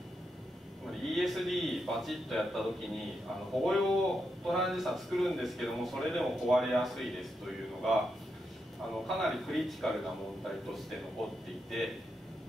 ESD バチッとやった時にあの保護用トランジスタ作るんですけどもそれでも壊れやすいですというのがあのかなりクリティカルな問題として残っていて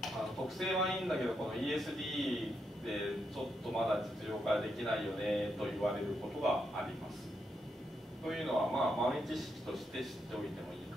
あの特性はいいんだけどこの ESD でちょっとまだ実用化できないよねと言われることがあります。というのはまあ豆知識として知っておいてもいい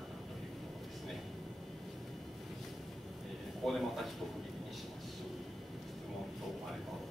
ころでまた一区切りにしましょう質問等あれば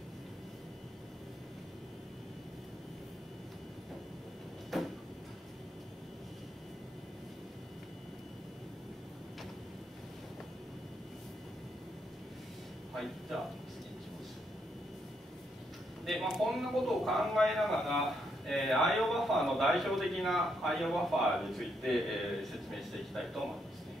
はい、じゃあ次に行きましょう。で、まあ、こんなことを考えながら、えー、IO バッファーの代表的な IO バッファーについて、えー、説明していきたいと思いますね。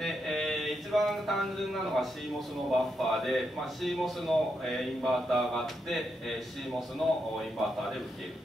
で、えー、一番単純なのが CMOS のバッファーで、まあ、CMOS の、えー、インバーターがあって、えー、CMOS のインバーターで受ける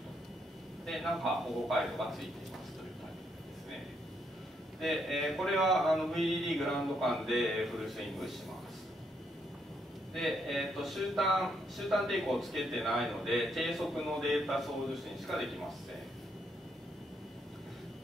と。でなんか保護回路がついていますというタイプですね。で、えー、これはあの VDD グランド間でフルスイングします。で、えーと、終端終端抵抗をつけてないので低速のデータ送受信しかできません。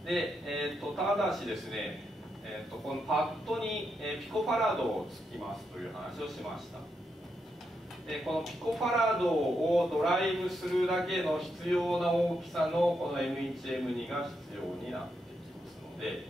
で、えーと、ただしですね、えーと、このパッドに、え、ピコファラドをつきますという話をしました。でこのピコファラドをドライブするだけの必要な大きさのこの M1M2 が必要になってきますので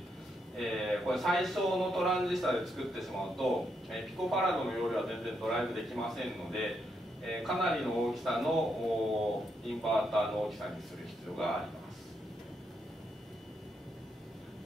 えー、これ最小のトランジスタで作ってしまうと、えー、ピコファラドの容量は全然ドライブできませんので、えー、かなりの大きさのインバーターの大きさにする必要があります。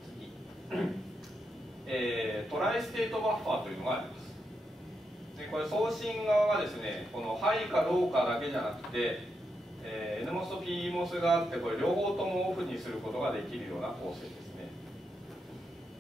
次、えー、トライステートバッファーというのがあります。でこれ送信側がですねこのハイかローかだけじゃなくて、えー、NMOS と PMOS があってこれ両方ともオフにすることができるような構成です。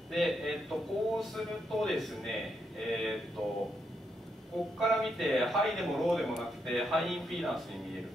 で、えっと、こうするとですね、えっと、ここから見てハイでもローでもなくてハイインピーダンスに見える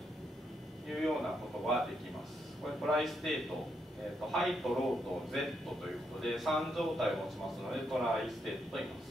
というようなことができます。これトライステート、えっと、ハイとローと Z ということで3状態を持ちますのでトライステートと言います。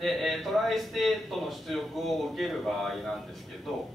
で、えトライステートの出力を受ける場合なんですけど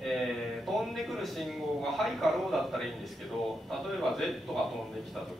えー、飛んでくる信号がハイかローだったらいいんですけど例えば Z が飛んできた時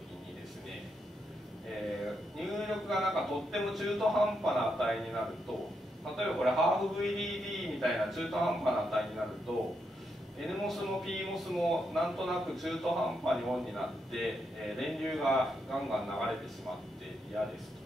えー、入力がなんかとっても中途半端な値になると例えばこれハーフ VDD みたいな中途半端な値になると、NMOS も PMOS もなんとなく中途半端にオンになって、えー、電流がガンガン流れてしまって嫌ですと。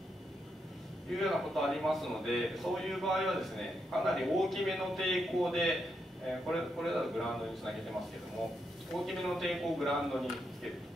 いうようなことありますのでそういう場合はですねかなり大きめの抵抗で、えー、これこれだとグラウンドにつなげてますけども大きめの抵抗をグラウンドにつけると。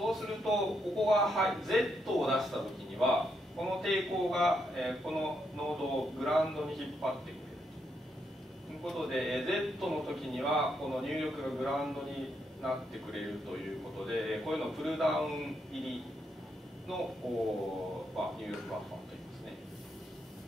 そうするとここが、Z を出した時にはこの抵抗が、え、このノードをグラウンドに引っ張ってくれるということで Z の時にはこの入力がグラウンドになってくれるということでこういうのをプルダウン入りの、まあ、入力バッファーと言いますね。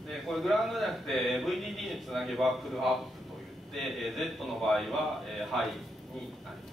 でこれグラウンドじゃなくて VDD につなげばプルアップといって Z の場合はハイになります。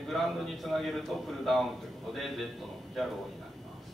でグラウンドにつなげるとプルダウンということで Z の時はローになります。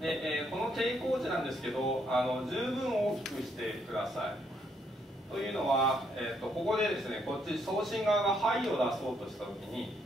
で、えー、この抵抗値なんですけどあの十分大きくしてください。というのは、えーと、ここでですねこっち送信側が「はい」を出そうとした時に、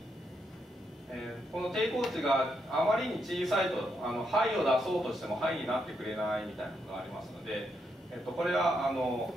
えー、この抵抗値があまりに小さいと「あのはい」を出そうとしても「はい」になってくれないみたいなことがありますので、えーと、これはあの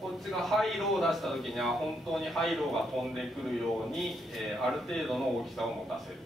こっちがハイローを出した時には本当にハイローが飛んでくるように、えー、ある程度の大きさを持たせる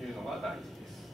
というのが大事です。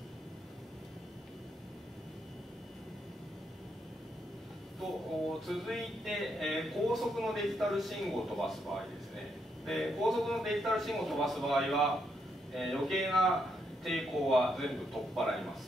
と続いて、えー、高速のデジタル信号を飛ばす場合ですね。で高速のデジタル信号を飛ばす場合は、えー、余計な抵抗は全部取っ払います。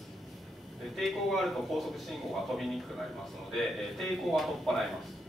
で抵抗があると高速信号が飛びにくくなりますので、えー、抵抗は取っ払います。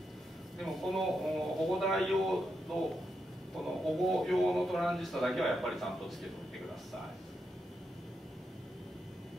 でもこの保護台用のこの保護用のトランジスタだけはやっぱりちゃんとつけておいてください。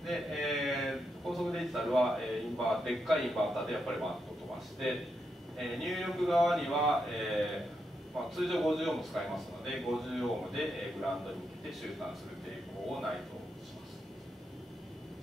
で、えー、高速デジタルは、えー、インバーでっかいインバーターでやっぱりバッと飛ばして、えー、入力側には、えーまあ、通常50オーム使いますので50オームで、え、グラウンドに向けて集団する抵抗を内蔵します。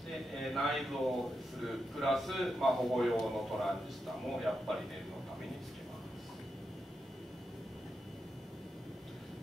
で、えー、内蔵するプラス、まあ、保護用のトランジスタもやっぱり念のためにつけます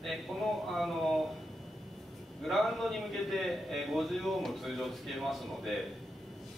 でこのあのグラウンドに向けて50オーム通常つけますので、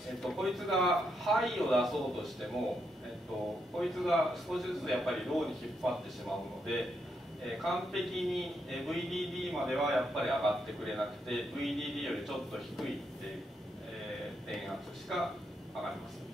えっと、こいつが「ハイ」を出そうとしても、えっと、こいつが少しずつやっぱりローに引っ張ってしまうので、えー、完璧に VDD まではやっぱり上がってくれなくて VDD よりちょっと低いって、えー、電圧しか上がりません。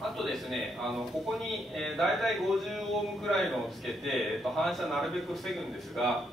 あとですねあのここに、えー、大体50オームくらいのをつけて、えー、と反射なるべく防ぐんですが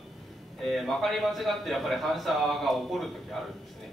えー、まかり間違ってやっぱり反射が起こる時あるんですね。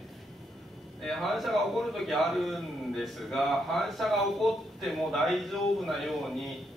で反射が起こる時あるんですが反射が起こっても大丈夫なように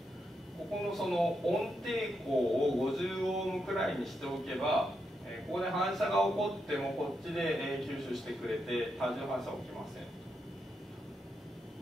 ここのその音抵抗を50オームくらいにしておけば、えー、ここで反射が起こってもこっちで、え、吸収してくれて多重反射起きません。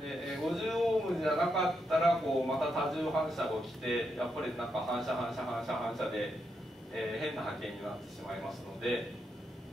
で50オウムじゃなかったらこうまた多重反射が起きてやっぱりなんか反射反射反射反射でえー、変な波形になってしまいますので、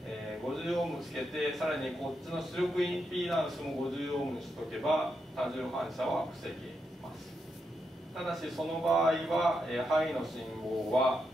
えー、50オームつけてさらにこっちの出力インピーダンスも50オームにしとけば多重反射は防げます。ただしその場合は、えー、ハイの信号は、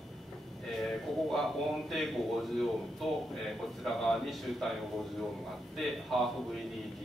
えー、ここがオン抵抗50オームと、えー、こちら側に周帯の50オームがあってハーフ VDT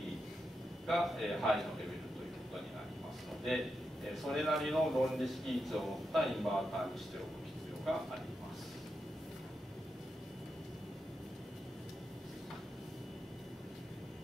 が、えー、ハイのレベルということになりますので、えー、それなりの論理式位置を持ったインバーターにしておく必要があります。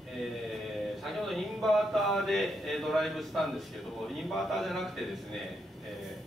えー、先ほどインバーターでドライブしたんですけどインバーターじゃなくてですね、え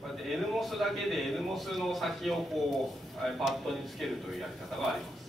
ー、こうやって LMOS だけで LMOS の先をこうパッドにつけるというやり方があります。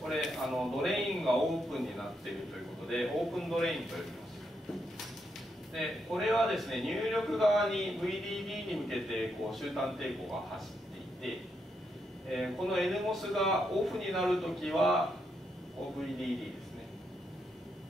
これあのドレインがオープンになっているというこでオープンドレインと呼びますでこれはですね入力側に VDD に向けてこう集団抵抗が走っていて、えー、この NMOS がオフになるときは VDD ですね。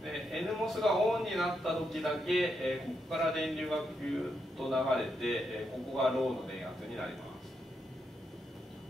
で NMOS がオンになった時だけ、えー、ここから電流がギューッと流れて、えー、ここがローの電圧になります。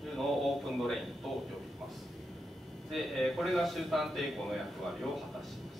というのをオープンドレインと呼びます。で、え、これが集団抵抗の役割を果たします。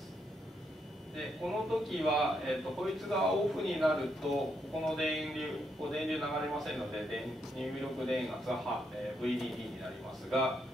でこの時は、えーと、こいつがオフになるとここの電流ここ電流流れませんので電入力電圧は、えー、VDD になりますが、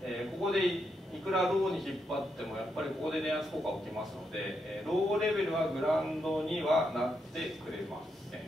えー、ここでいくらローに引っ張ってもやっぱりここで電圧効果起きますので、えローレベルはグランドにはなってくれません。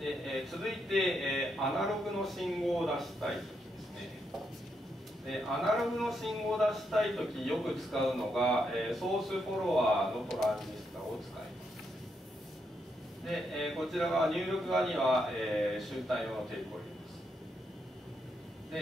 で、え続いて、えアナログの信号を出したい時ですねでアナログの信号を出したい時よく使うのが、えソースフォロワーのトランジスタを使います。で、えこちらが入力側には、えー集体用の抵抗を入れ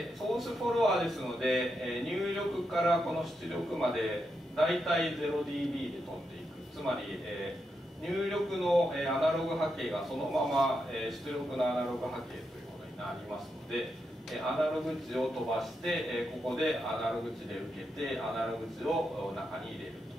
ます。でソースフォロワーですので、え入力からこの出力までだいたい 0dB で飛んでいく。つまり、え入力の、えアナログ波形がそのまま、え出力のアナログ波形ということになりますので、アナログ値を飛ばして、ここでアナログ値で受けてアナログ値を中に入れると。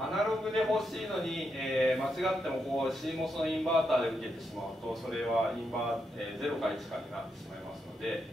アナログで欲しいのに、え間違ってもこう CMOS のインバーターで受けてしまうとそれはインバー、え0か1かになってしまいますので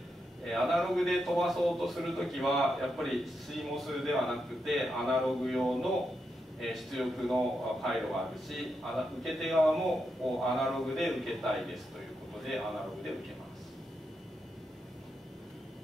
アナログで飛ばそうとするときはやっぱり CMOS ではなくてアナログ用の出力の回路があるし受け手側もアナログで受けたいですということでアナログで受けます。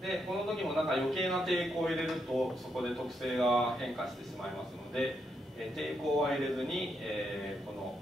でこの時もなんか余計な抵抗を入れるとそこで特性が変化してしまいますのでえ抵抗は入れずに、えこの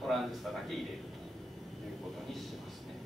トランジスタだけ入れるということにしますね。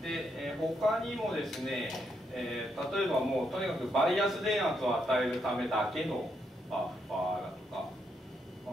で、え他にもですねえー、例えばもうとにかくバイアス電圧を与えるためだけの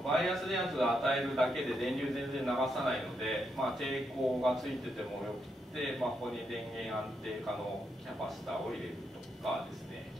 バイアス電圧を与えるだけで電流全然流さないので、まあ、抵抗がついててもよくて、まあ、ここに電源安定化のキャパシタを入れるとかですね、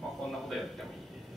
まあ、こんなことやってもいいで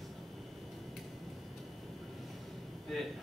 すで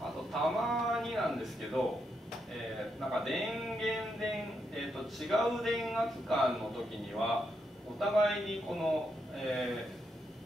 あとたまになんですけどえー、なんか電源電、えーと、違う電圧間の時にはお互いにこの、え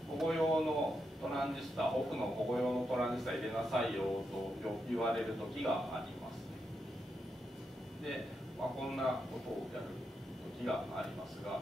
ー、保護用のトランジスタオフの保護用のトランジスタ入れなさいよと言われる時があります。で、まあ、こんなことをやる時がありますが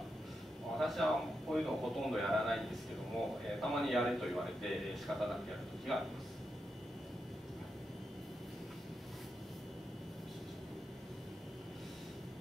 私はこういうのをほとんどやらないんですけども、えー、たまにやれと言われて仕方なくやる時があります。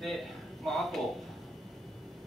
で、まあ、あと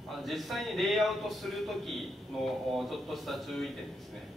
あ実際にレイアウトする時のちょっとした注意点ですね。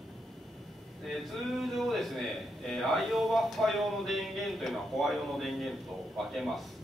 で通常ですね、えー、IO バッファ用の電源というのはコア用の電源と分けます。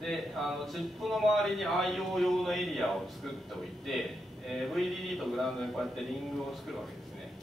であのチップの周りに IO 用のエリアを作っておいて、えー、VDD とグラウンドでこうやってリングを作るわけですね。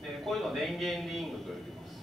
でこういうのを電源リングと呼びます。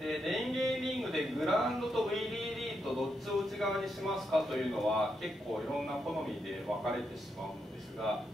で電源リングでグラウンドと VDD とどっちを内側にしますかというのは結構いろんな好みで分かれてしまうのですが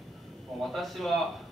私は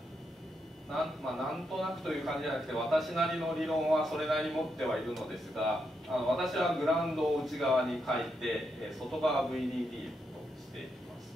なん,、まあ、なんとなくという感じじゃなくて私なりの理論はそれなりに持ってはいるのですがあの私はグラウンドを内側に書いて外側 VDD としています。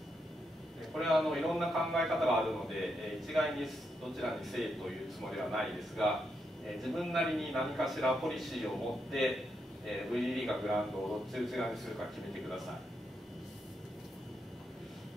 これはあのいろんな考え方があるので一概にどちらにせいというつもりはないですがえ自分なりに何かしらポリシーを持って、え VDD かグラウンドをどっち内側にするか決めてください。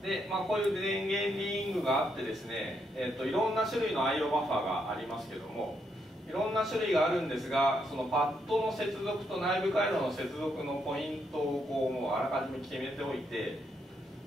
で、まあ、こういう電源リングがあってですね、えーと、いろんな種類の IO バッファーがありますけどもいろんな種類があるんですがそのパッドの接続と内部回路の接続のポイントをこうもうあらかじめ決めておいて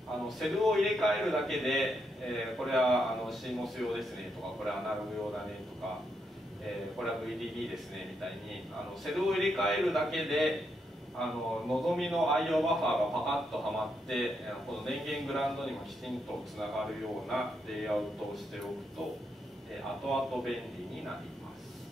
あのセルを入れ替えるだけで、えー、これはあの CMOS 用ですねとかこれはアナログ用だねとかえー、これは VDD ですねみたいにあのセルを入れ替えるだけであの望みの IO バッファーがパカッとはまってこの電源グラウンドにもきちんとつながるようなレイアウトをしておくと、えー、後々便利になります。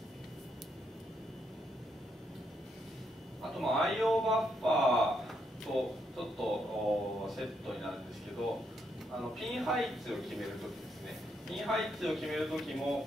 あとまあ IO バッファーとちょっとセットになるんですけどあのピン配置を決めるときですね。ピン配置を決めるときも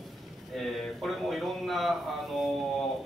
えー、これもいろんな、あの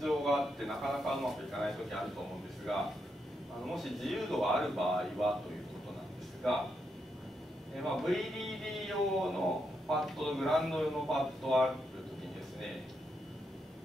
事情があってなかなかうまくいかない時あると思うんですがあのもし自由度がある場合はということなんですが、え、まあ、VDD 用のパッドグランド用のパッドがある時にですね、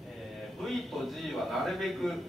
えー、V と G はなるべく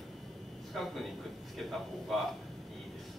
近くにくっつけた方がいいです。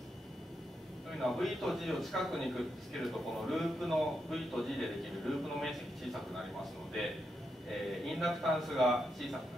というのは V と G を近くにくっつけるとこのループの V と G でできるループの面積小さくなりますのでえー、インダクタンスが小さくなります。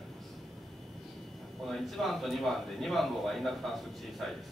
この1番と2番で2番の方がインダクタンス小さいです。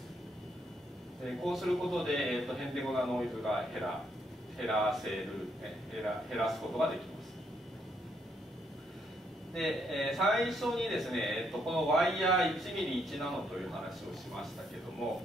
でこうすることで、えーと、ヘンテコなノイズが減ら減らせる減ら減らすことができます。で、えー、最初にですね、えーと、このワイヤー 1mm1 ナノという話をしましたけども、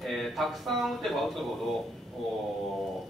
えー、たくさん打てば打つほどお、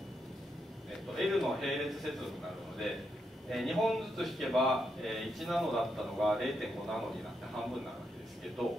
えーと、L の並列接続になるので、えー、2本ずつ引けば、えー、1ナノだったのが0.5ナノになって半分になるけど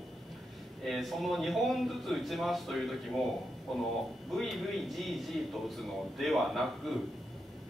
えー、その2本ずつ打ちますという時もこの VVGG と打つのではなく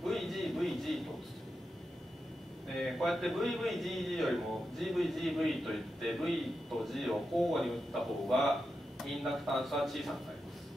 VGVG と打つでこうやって VVGG よりも GVGV といって V と G を交互に打った方がインダクタンスは小さくなります。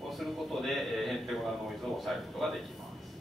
こうすることで、えー、ヘンテゴラノイズを抑えることができます。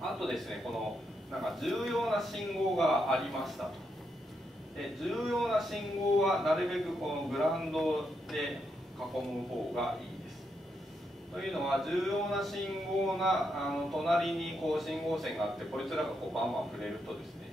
あとですねこのなんか重要な信号がありましたと。で重要な信号はなるべくこのグラウンドで囲む方がいいです。というのは重要な信号があの隣にこう信号線があってこいつらがこうバンバン触れるとですね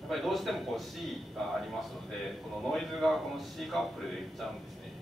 やっぱりどうしてもこう C がありますのでこのノイズがこの C カップルでいっちゃうんですね。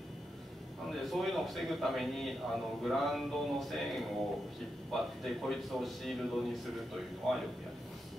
なのでそういうのを防ぐためにあのグラウンドの線を引っ張ってこいつをシールドにするというのはよくやります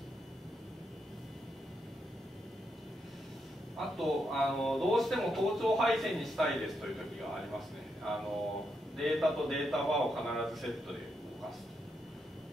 あとあのどうしても盗聴配線にしたいですという時がありますね。あのデータとデータバーを必ずセットで動かす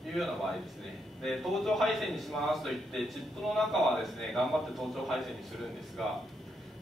というような場合ですね。で盗聴配線にしますと言ってチップの中はですね頑張って盗聴配線にするんですが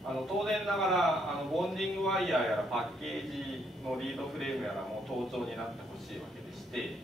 あの当然ながらあのボンディングワイヤーやらパッケージのリードフレームやらも盗聴になってほしいわけでして、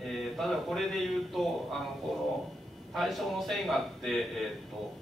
えー、ただこれで言うとあのこの対象の線があって、えー、っと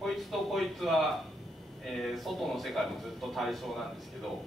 こいつとこいつは、えー、外の世界もずっと対象なんですけど、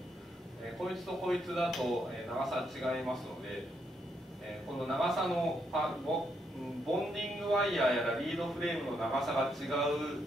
えー、こいつとこいつだと、えー、長さ違いますので、えこの長さのパボボンディングワイヤーやらリードフレームの長さが違う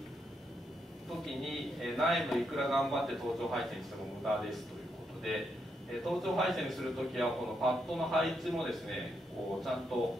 時に、え内部いくら頑張って盗聴配線しても無駄ですということで、え盗聴配線する時はこのパッドの配置もですねこうちゃんと、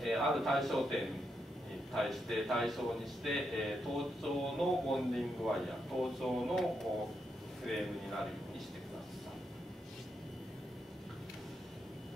えある対象点対して対象にして、えー、頭頂のボンディングワイヤー頭頂のフレームになるようにしてください。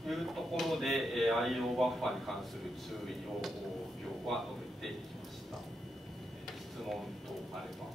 というところで、えー、IO バッファに関する注意を今日は述べてきました。質問等あれば。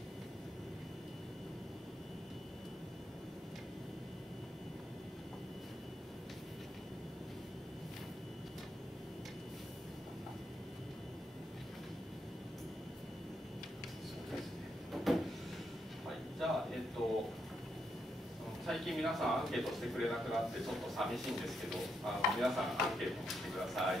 最近皆さんアンケートしてくれなくなってちょっと寂しいんですけどあの皆さんアンケートしてください。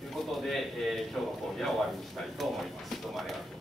ということで、えー、今日の講義は終わりにしたいと思います。どうもありがとう。